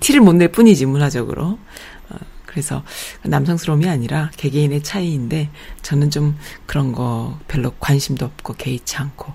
티를 못 낼 뿐이지, 문화적으로. 어, 그래서 남성스러움이 아니라 개개인의 차이인데 저는 좀 그런 거 별로 관심도 없고 개의치 않고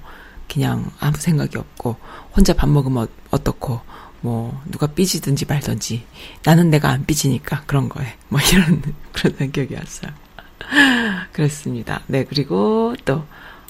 그냥 아무 생각이 없고 혼자 밥 먹으면 어떻고 뭐 누가 삐지든지 말든지 나는 내가 안 삐지니까 그런 거에 뭐 이런 그런 성격이었어요. 그렇습니다. 네, 그리고 또,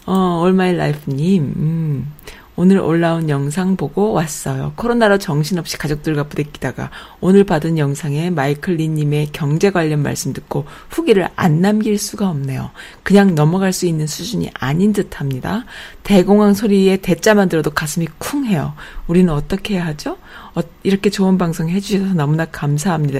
어, All my life님, 음, 오늘 올라온 영상 보고 왔어요. 코로나로 정신없이 가족들과 부대끼다가 오늘 받은 영상에 마이클 리님의 경제 관련 말씀 듣고 후기를 안 남길 수가 없네요. 그냥 넘어갈 수 있는 수준이 아닌 듯 합니다. 대공황 소리에 대자만 들어도 가슴이 쿵 해요. 우리는 어떻게 해야 하죠? 어, 이렇게 좋은 방송 해주셔서 너무나 감사합니다.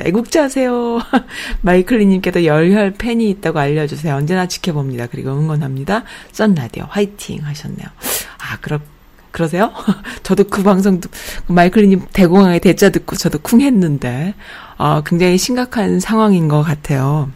애국자세요. 마이클 리님께도 열혈 팬이 있다고 알려주세요. 언제나 지켜봅니다. 그리고 응원합니다. 썬라디오 화이팅 하셨네요. 아, 그렇 그러세요? 저도 그 방송, 그 마이클리님 대공황의 대자 듣고 저도 쿵 했는데, 어, 굉장히 심각한 상황인 것 같아요.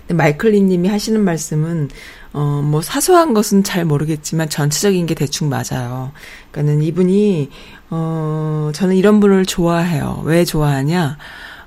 근데 마이클리 님이 하시는 말씀은, 어, 뭐 사소한 것은 잘 모르겠지만 전체적인 게 대충 맞아요. 그러니까는 이분이, 어, 저는 이런 분을 좋아해요. 왜 좋아하냐?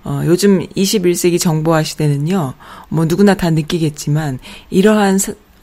어, 요즘 21세기 정보화 시대는요, 뭐 누구나 다 느끼겠지만, 이러한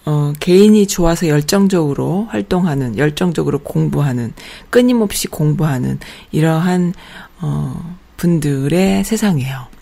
어, 개인이 좋아서 열정적으로 활동하는, 열정적으로 공부하는, 끊임없이 공부하는, 이러한, 어, 분들의 세상이에요.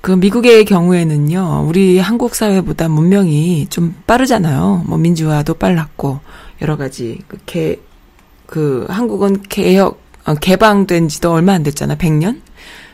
그 미국의 경우에는요, 우리 한국 사회보다 문명이 좀 빠르잖아요. 뭐 민주화도 빨랐고 여러 가지 그 개, 그 한국은 개혁 어, 개방된 지도 얼마 안 됐잖아. 100년?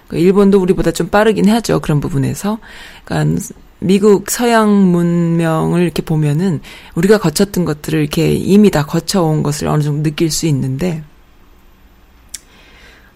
그 일본도 우리보다 좀 빠르긴 하죠. 그런 부분에서. 그러니까 미국 서양 문명을 이렇게 보면은 우리가 거쳤던 것들을 이렇게 이미 다 거쳐온 것을 어느 정도 느낄 수 있는데,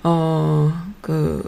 어, 그,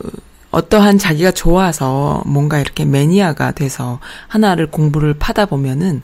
어떠한 자기가 좋아서 뭔가 이렇게 매니아가 돼서 하나를 공부를 파다 보면은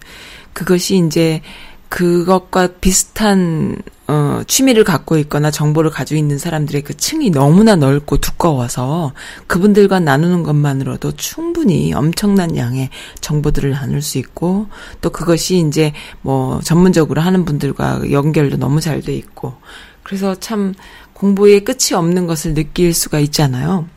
그것이 이제 그것과 비슷한 어, 취미를 갖고 있거나 정보를 가지고 있는 사람들의 그 층이 너무나 넓고 두꺼워서 그분들과 나누는 것만으로도 충분히 엄청난 양의 정보들을 나눌 수 있고 또 그것이 이제 뭐 전문적으로 하는 분들과 연결도 너무 잘 돼 있고 그래서 참 공부에 끝이 없는 것을 느낄 수가 있잖아요.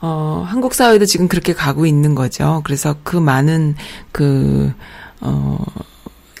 어, 한국 사회도 지금 그렇게 가고 있는 거죠. 그래서 그 많은 그, 어,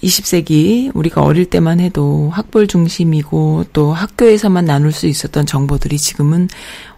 20세기 우리가 어릴 때만 해도 학벌 중심이고 또 학교에서만 나눌 수 있었던 정보들이 지금은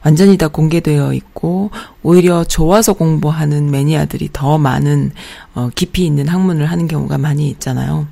완전히 다 공개되어 있고 오히려 좋아서 공부하는 매니아들이 더 많은 어, 깊이 있는 학문을 하는 경우가 많이 있잖아요.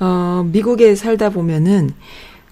어, 미국에 살다 보면은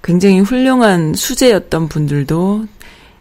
굉장히 훌륭한 수재였던 분들도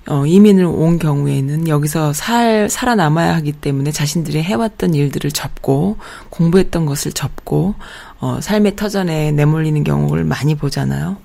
어, 이민을 온 경우에는 여기서 살, 살아남아야 하기 때문에 자신들이 해왔던 일들을 접고, 공부했던 것을 접고, 어, 삶의 터전에 내몰리는 경우를 많이 보잖아요.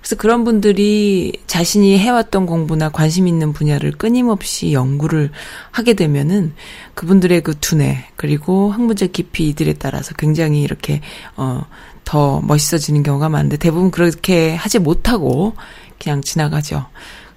그래서 그런 분들이 자신이 해왔던 공부나 관심 있는 분야를 끊임없이 연구를 하게 되면은 그분들의 그 두뇌, 그리고 학문적 깊이 이들에 따라서 굉장히 이렇게, 어, 더 멋있어지는 경우가 많은데 대부분 그렇게 하지 못하고 그냥 지나가죠.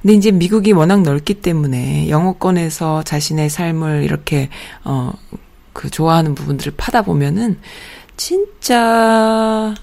근데 이제 미국이 워낙 넓기 때문에 영어권에서 자신의 삶을 이렇게 어 그 좋아하는 부분들을 파다 보면은 진짜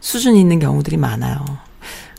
수준 있는 경우들이 많아요.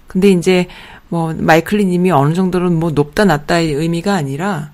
근데 이제 뭐 마이클리 님이 어느 정도는 뭐 높다 낮다의 의미가 아니라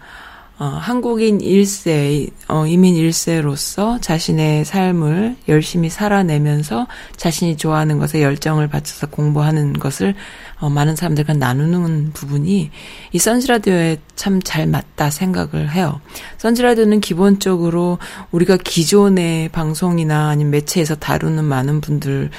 어, 한국인 1세, 어, 이민 1세로서 자신의 삶을 열심히 살아내면서 자신이 좋아하는 것에 열정을 바쳐서 공부하는 것을 어, 많은 사람들과 나누는 부분이 이 선지라디오에 참 잘 맞다 생각을 해요. 선지라디오는 기본적으로 우리가 기존의 방송이나 아니면 매체에서 다루는 많은 분들을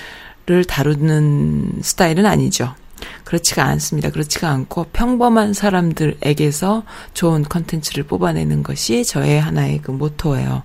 다루는 스타일은 아니죠. 그렇지가 않습니다. 그렇지가 않고 평범한 사람들에게서 좋은 컨텐츠를 뽑아내는 것이 저의 하나의 그 모토예요.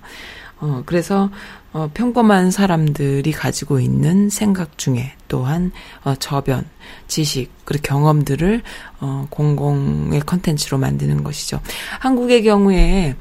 어, 그래서 어, 평범한 사람들이 가지고 있는 생각 중에 또한 어, 저변, 지식, 그리고 경험들을 어, 공공의 컨텐츠로 만드는 것이죠. 한국의 경우에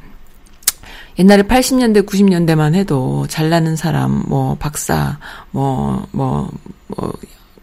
옛날에 80년대, 90년대만 해도 잘나는 사람, 뭐, 박사, 뭐, 뭐, 뭐,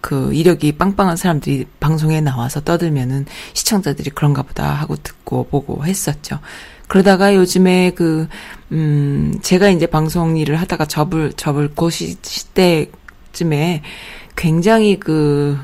그 이력이 빵빵한 사람들이 방송에 나와서 떠들면은 시청자들이 그런가 보다 하고 듣고 보고 했었죠. 그러다가 요즘에 그, 음, 제가 이제 방송 일을 하다가 접을, 접을 그 시, 시대쯤에 굉장히 그,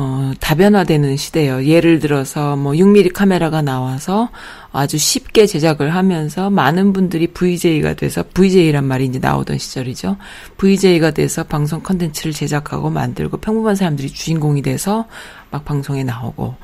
어, 다변화되는 시대예요. 예를 들어서 뭐 6mm 카메라가 나와서 아주 쉽게 제작을 하면서 많은 분들이 VJ가 돼서 VJ란 말이 이제 나오던 시절이죠. VJ가 돼서 방송 컨텐츠를 제작하고 만들고 평범한 사람들이 주인공이 돼서 막 방송에 나오고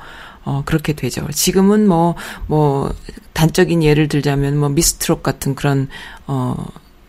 어, 그렇게 되죠. 지금은 뭐, 뭐, 단적인 예를 들자면, 뭐, 미스트롯 같은 그런, 어,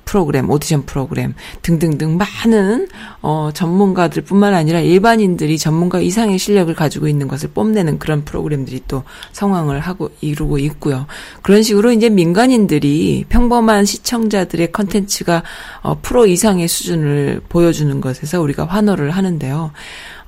프로그램, 오디션 프로그램 등등등 많은 어 전문가들뿐만 아니라 일반인들이 전문가 이상의 실력을 가지고 있는 것을 뽐내는 그런 프로그램들이 또 상황을 하고 이루고 있고요. 그런 식으로 이제 민간인들이 평범한 시청자들의 컨텐츠가 어 프로 이상의 수준을 보여주는 것에서 우리가 환호를 하는데요.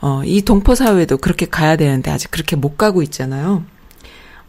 어, 이 동포 사회도 그렇게 가야 되는데 아직 그렇게 못 가고 있잖아요.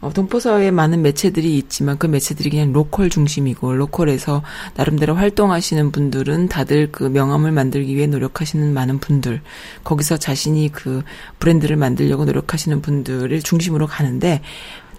어, 동포사회에 많은 매체들이 있지만 그 매체들이 그냥 local 중심이고 local에서 나름대로 활동하시는 분들은 다들 그 명함을 만들기 위해 노력하시는 많은 분들 거기서 자신이 그 브랜드를 만들려고 노력하시는 분들을 중심으로 가는데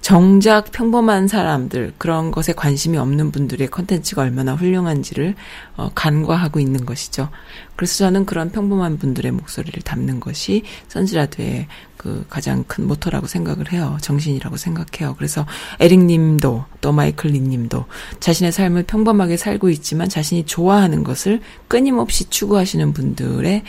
정작 평범한 사람들 그런 것에 관심이 없는 분들의 컨텐츠가 얼마나 훌륭한지를 어, 간과하고 있는 것이죠. 그래서 저는 그런 평범한 분들의 목소리를 담는 것이 선지라드의 그 가장 큰 모토라고 생각을 해요. 정신이라고 생각해요. 그래서 에릭 님도 또 마이클리님도 자신의 삶을 평범하게 살고 있지만 자신이 좋아하는 것을 끊임없이 추구하시는 분들의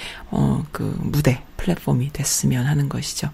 어 그 무대 플랫폼이 됐으면 하는 것이죠.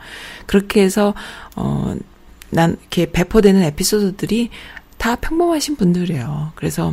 그렇게 해서 어난 이렇게 배포되는 에피소드들이 다 평범하신 분들이에요. 그래서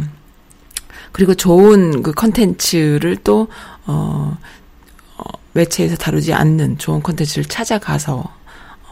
그리고 좋은 그 컨텐츠를 또 어, 어 매체에서 다루지 않는 좋은 컨텐츠를 찾아가서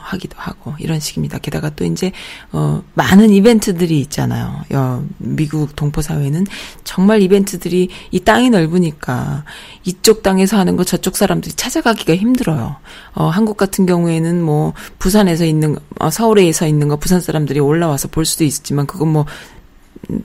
하기도 하고 이런 식입니다. 게다가 또 이제 어 많은 이벤트들이 있잖아요. 여, 미국 동포 사회는 정말 이벤트들이 이 땅이 넓으니까 이쪽 땅에서 하는 거 저쪽 사람들이 찾아가기가 힘들어요. 어 한국 같은 경우에는 뭐 부산에서 있는 어, 서울에서 있는 거 부산 사람들이 올라와서 볼 수도 있지만 그건 뭐뭐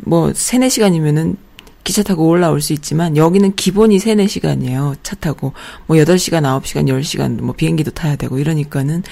뭐 세네 시간이면은 기차 타고 올라올 수 있지만 여기는 기본이 3, 4시간이에요. 차 타고 뭐 8시간, 9시간, 10시간 뭐 비행기도 타야 되고 이러니까는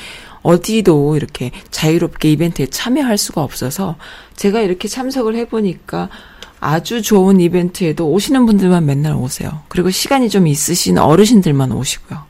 어디도 이렇게 자유롭게 이벤트에 참여할 수가 없어서 제가 이렇게 참석을 해보니까 아주 좋은 이벤트에도 오시는 분들만 맨날 오세요. 그리고 시간이 좀 있으신 어르신들만 오시고요.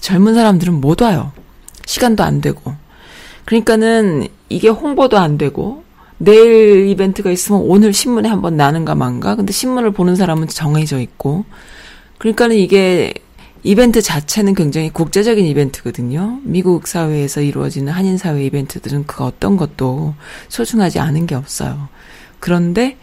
젊은 사람들은 못 와요. 시간도 안 되고. 그러니까는 이게 홍보도 안 되고 내일 이벤트가 있으면 오늘 신문에 한번 나는가 만가. 근데 신문을 보는 사람은 정해져 있고. 그러니까는 이게 이벤트 자체는 굉장히 국제적인 이벤트거든요. 미국 사회에서 이루어지는 한인 사회 이벤트들은 그 어떤 것도 소중하지 않은 게 없어요. 그런데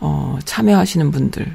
어, 참여하시는 분들은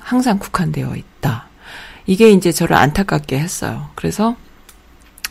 항상 국한되어 있다. 이게 이제 저를 안타깝게 했어요. 그래서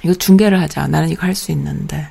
이거 중계를 하자. 나는 이거 할 수 있는데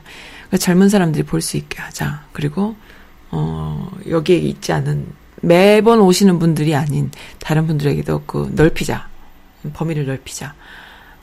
젊은 사람들이 볼 수 있게 하자. 그리고 어, 여기에 있지 않은 매번 오시는 분들이 아닌 다른 분들에게도 그 넓히자. 범위를 넓히자.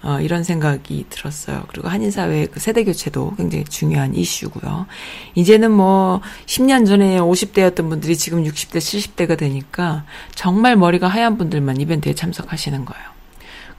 어, 이런 생각이 들었어요. 그리고 한인사회 그 세대 교체도 굉장히 중요한 이슈고요. 이제는 뭐 10년 전에 50대였던 분들이 지금 60대, 70대가 되니까 정말 머리가 하얀 분들만 이벤트에 참석하시는 거예요.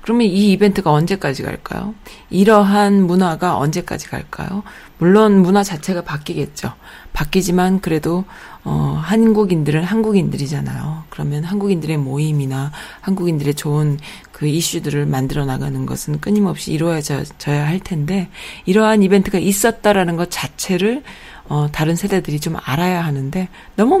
그러면 이 이벤트가 언제까지 갈까요? 이러한 문화가 언제까지 갈까요? 물론 문화 자체가 바뀌겠죠. 바뀌지만 그래도 어 한국인들은 한국인들이잖아요. 그러면 한국인들의 모임이나 한국인들의 좋은 그 이슈들을 만들어 나가는 것은 끊임없이 이루어져야 할 텐데 이러한 이벤트가 있었다라는 것 자체를 어 다른 세대들이 좀 알아야 하는데 너무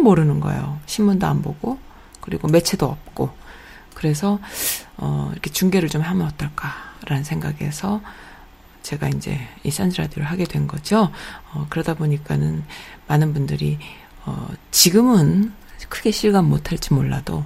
모르는 거예요. 신문도 안 보고 그리고 매체도 없고 그래서 어 이렇게 중계를 좀 하면 어떨까라는 생각에서 제가 이제 이 산즈 라디오를 하게 된 거죠. 어, 그러다 보니까는 많은 분들이 어, 지금은 크게 실감 못할지 몰라도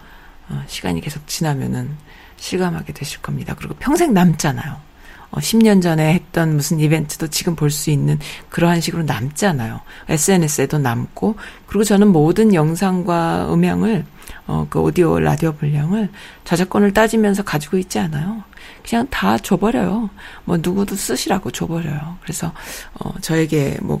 어, 시간이 계속 지나면은 실감하게 되실 겁니다. 그리고 평생 남잖아요. 어, 10년 전에 했던 무슨 이벤트도 지금 볼 수 있는 그러한 식으로 남잖아요. SNS에도 남고, 그리고 저는 모든 영상과 음향을, 어, 그 오디오, 라디오 분량을 저작권을 따지면서 가지고 있지 않아요. 그냥 다 줘버려요. 뭐 누구도 쓰시라고 줘버려요. 그래서, 어, 저에게 뭐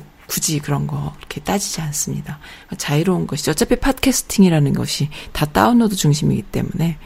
굳이 그런 거 이렇게 따지지 않습니다. 자유로운 것이죠. 어차피 팟캐스팅이라는 것이 다 다운로드 중심이기 때문에,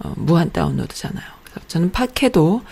어, 무한 다운로드잖아요. 저는 팟캐도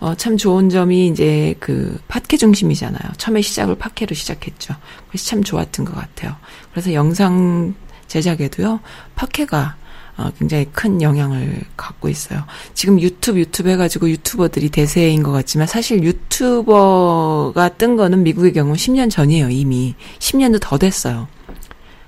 어, 참 좋은 점이 이제 그 팟캐 중심이잖아요. 처음에 시작을 팟캐로 시작했죠. 그래서 참 좋았던 것 같아요. 그래서 영상 제작에도요, 팟캐가 어, 굉장히 큰 영향을 갖고 있어요. 지금 유튜브, 유튜브 해가지고 유튜버들이 대세인 것 같지만 사실 유튜버가 뜬 거는 미국의 경우 10년 전이에요, 이미. 10년도 더 됐어요.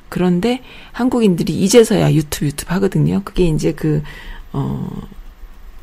그런데 한국인들이 이제서야 유튜브, 유튜브 하거든요. 그게 이제 그, 어,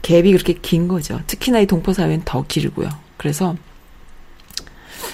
갭이 그렇게 긴 거죠. 특히나 이 동포 사회는 더 길고요. 그래서,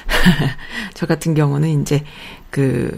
저 같은 경우는 이제 그,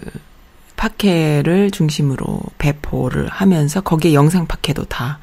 팟캐를 중심으로 배포를 하면서 거기에 영상 팟캐도 다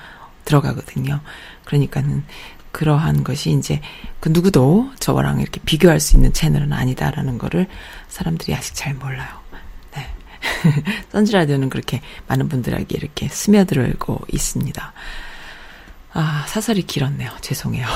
들어가거든요. 그러니까는 그러한 것이 이제 그 누구도 저랑 이렇게 비교할 수 있는 채널은 아니다라는 거를 사람들이 아직 잘 몰라요. 네. 선즈라디오는 그렇게 많은 분들에게 이렇게 스며들고 있습니다. 아, 사설이 길었네요. 죄송해요.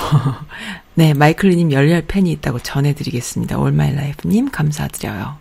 네, 마이클리님 열렬 팬이 있다고 전해드리겠습니다. 올마일라이프님 감사드려요.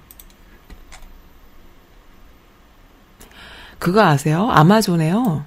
그거 아세요? 아마존에요.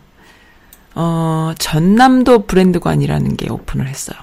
어, 전남도 브랜드관이라는 게 오픈을 했어요.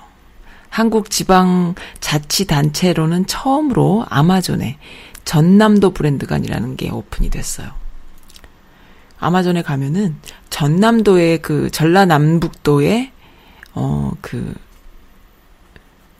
한국 지방 자치단체로는 처음으로 아마존에 전남도 브랜드관이라는 게 오픈이 됐어요. 아마존에 가면은 전남도의 그 전라남북도의 어 그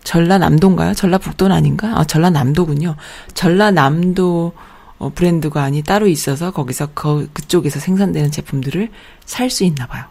전라남도인가요? 전라북도는 아닌가? 아 전라남도군요. 전라남도 어, 브랜드관이 따로 있어서 거기서 그, 그쪽에서 생산되는 제품들을 살 수 있나 봐요.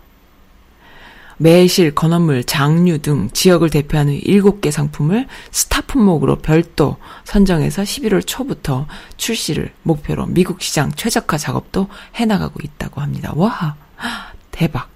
매실, 건어물, 장류 등 지역을 대표하는 7개 상품을 스타 품목으로 별도 선정해서 11월 초부터 출시를 목표로 미국 시장 최적화 작업도 해나가고 있다고 합니다. 와, 대박.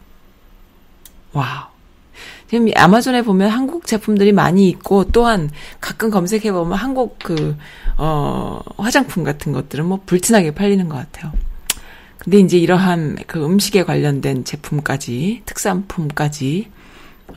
와우. 지금 아마존에 보면 한국 제품들이 많이 있고 또한 가끔 검색해 보면 한국 그 어, 화장품 같은 것들은 뭐 불티나게 팔리는 것 같아요. 근데 이제 이러한 그 음식에 관련된 제품까지, 특산품까지,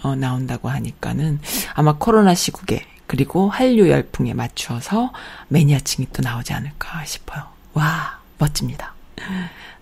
어, 나온다고 하니까는 아마 코로나 시국에, 그리고 한류 열풍에 맞추어서 매니아층이 또 나오지 않을까 싶어요. 와, 멋집니다.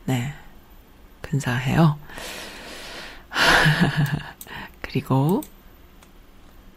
네. 근사해요. 그리고,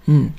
음,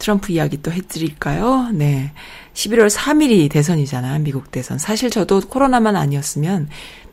트럼프 이야기 또 해드릴까요? 네. 11월 3일이 대선이잖아요. 미국 대선. 사실 저도 코로나만 아니었으면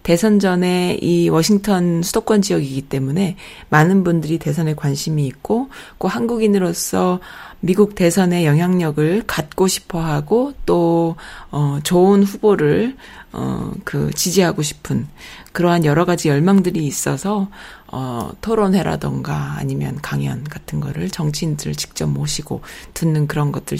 대선 전에 이 워싱턴 수도권 지역이기 때문에 많은 분들이 대선에 관심이 있고, 꼭 한국인으로서 미국 대선의 영향력을 갖고 싶어 하고, 또, 어, 좋은 후보를, 어, 그, 지지하고 싶은 그러한 여러 가지 열망들이 있어서, 어, 토론회라던가 아니면 강연 같은 거를 정치인들을 직접 모시고 듣는 그런 것들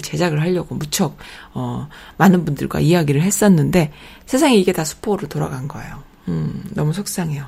제작을 하려고 무척, 어, 많은 분들과 이야기를 했었는데, 세상에 이게 다 수포로 돌아간 거예요. 음, 너무 속상해요.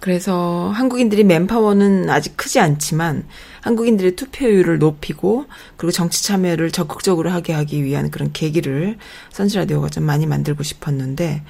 그래서 한국인들이 맨파워는 아직 크지 않지만 한국인들의 투표율을 높이고 그리고 정치 참여를 적극적으로 하게 하기 위한 그런 계기를 선지라디오가 좀 많이 만들고 싶었는데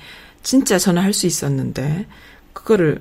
진짜 저는 할 수 있었는데 그거를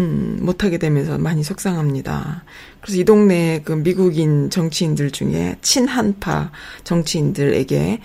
음, 못하게 되면서 많이 속상합니다. 그래서 이 동네 그 미국인 정치인들 중에 친한파 정치인들에게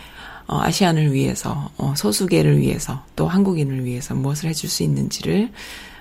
어, 아시안을 위해서, 어, 소수계를 위해서, 또 한국인을 위해서 무엇을 해줄 수 있는지를,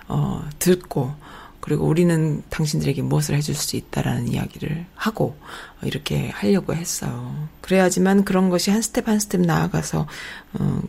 어, 듣고, 그리고 우리는 당신들에게 무엇을 해줄 수 있다라는 이야기를 하고, 어, 이렇게 하려고 했어요. 그래야지만 그런 것이 한 스텝 한 스텝 나아가서, 어,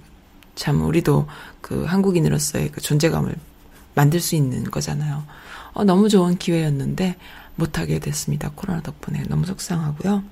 참, 우리도 그 한국인으로서의 그 존재감을 만들 수 있는 거잖아요. 어, 너무 좋은 기회였는데, 못하게 됐습니다. 코로나 덕분에. 너무 속상하고요.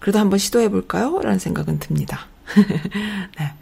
그래도 한번 시도해 볼까요? 라는 생각은 듭니다. 네.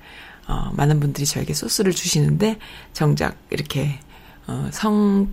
어, 많은 분들이 저에게 소스를 주시는데 정작 이렇게 어, 성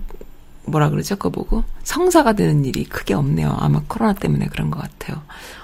뭐라 그러죠? 그거 보고 성사가 되는 일이 크게 없네요. 아마 코로나 때문에 그런 것 같아요.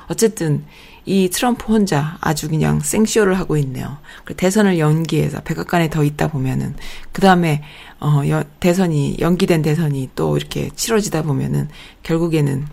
어쨌든 이 트럼프 혼자 아주 그냥 생쇼를 하고 있네요. 그 대선을 연기해서 백악관에 더 있다 보면은 그 다음에 어 여, 대선이 연기된 대선이 또 이렇게 치러지다 보면은 결국에는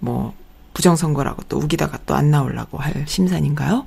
뭐 부정선거라고 또 우기다가 또 안 나오려고 할 심산인가요?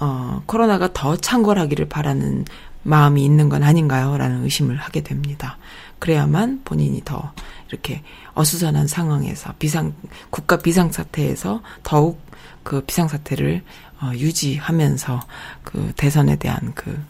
어, 코로나가 더 창궐하기를 바라는 마음이 있는 건 아닌가요? 라는 의심을 하게 됩니다. 그래야만 본인이 더 이렇게 어수선한 상황에서 비상, 국가 비상사태에서 더욱 그 비상사태를 어, 유지하면서 그 대선에 대한 그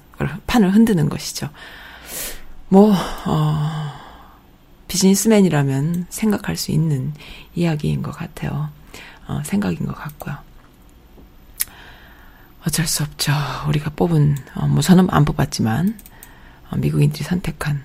판을 흔드는 것이죠. 뭐, 어, 비즈니스맨이라면 생각할 수 있는 이야기인 것 같아요. 어, 생각인 것 같고요. 어쩔 수 없죠. 우리가 뽑은, 어, 뭐 저는 안 뽑았지만, 어, 미국인들이 선택한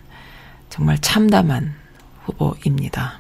정말 참담한 후보입니다.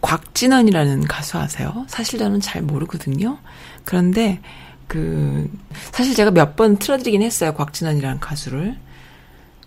곽진원이라는 가수 아세요? 사실 저는 잘 모르거든요. 그런데 그 사실 제가 몇 번 틀어드리긴 했어요. 곽진원이라는 가수를.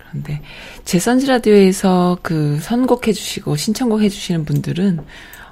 그런데 제 선지 라디오에서 그 선곡해 주시고 신청곡 해 주시는 분들은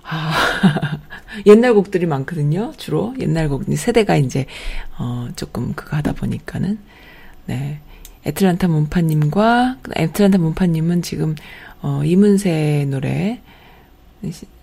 아, 옛날 곡들이 많거든요. 주로 옛날 곡 세대가 이제 어 조금 그거 하다 보니까는 네. 애틀란타 문파님과 애틀란타 문파님은 지금 어 이문세 노래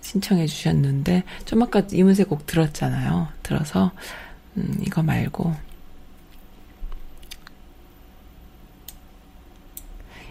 신청해 주셨는데 좀 아까 이문세 곡 들었잖아요. 들어서 음 이거 말고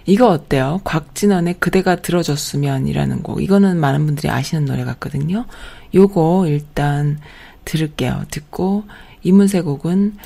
이거 어때요? 곽진원의 그대가 들어줬으면이라는 곡. 이거는 많은 분들이 아시는 노래 같거든요. 요거 일단 들을게요. 듣고 이문세 곡은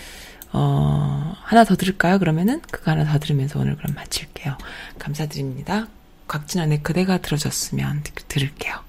어 하나 더 들을까요? 그러면은 그거 하나 더 들으면서 오늘 그럼 마칠게요. 감사드립니다. 곽진원의 그대가 들어줬으면 들을게요.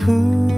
밤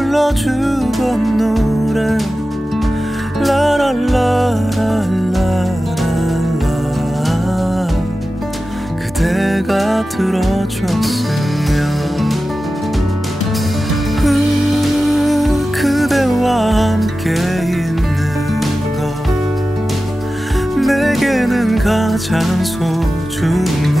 가장 소중해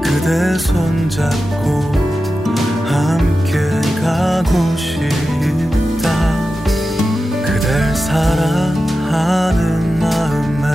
그대 손잡고 함께 가고 싶다. 그댈 사랑하는 마음에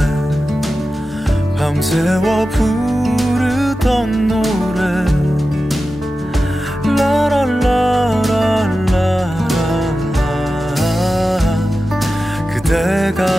밤새워 부르던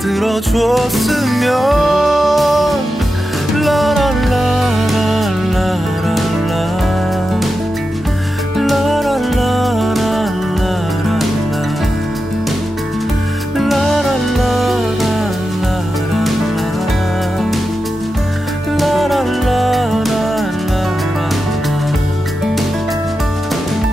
들어줬으면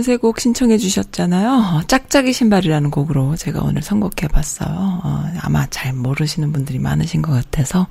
네, 이문세 곡 신청해 주셨잖아요. 짝짝이 신발이라는 곡으로 제가 오늘 선곡해 봤어요. 어, 아마 잘 모르시는 분들이 많으신 것 같아서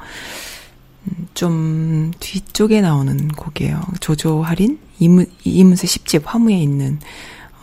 음, 좀 뒤쪽에 나오는 곡이에요. 조조 할인 이문, 이문세 10집 화무에 있는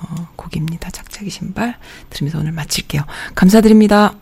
어, 곡입니다. 짝짝이 신발 들으면서 오늘 마칠게요. 감사드립니다.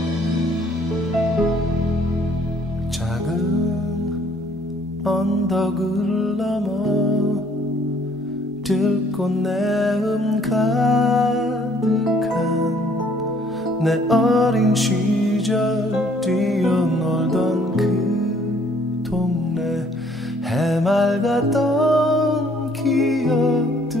해맑았던 기억들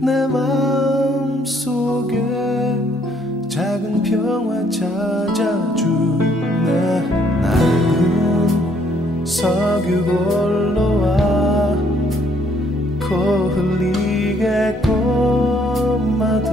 내 마음속에 작은 평화 찾아주네. 낡은 석유골로와 코 흘리게 꼬마들.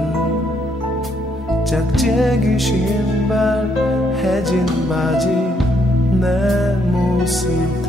짝짝이 신발 해진 바지 내 모습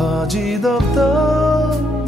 거짓없던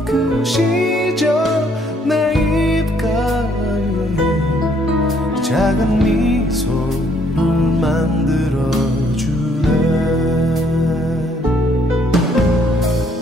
그 시절 내 입가에 작은 미소를 만들어주네.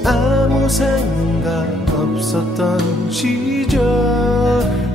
아무 생각 없었던 시절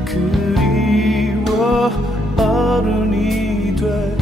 그리워 어른이 돼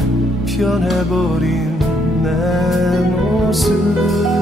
변해버린 내 모습